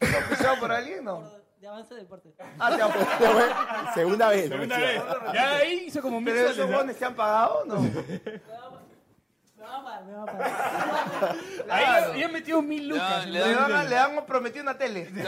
¿Estás auspiciado por alguien? No. De avance deporte. Ah, te. Segunda vez. Segunda vez. Ya ahí hizo como mil ¿Pero esos bones te han pagado o no? Me va a pagar, me va a pagar. Ahí ya metió mil Ya, lucas. le Le, dan- dan, le han prometido una tele.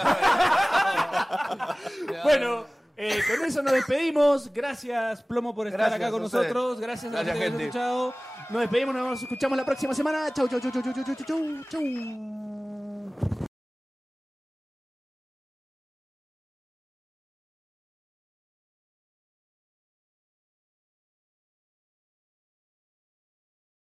Bueno, eh, con eso nos despedimos. Gracias, Plomo, por estar Gracias acá con nosotros. Gracias a la gente que nos ha escuchado. Nos despedimos, nos escuchamos la próxima semana. Chau, chau, chau, chau, chau, chau, chau, chau.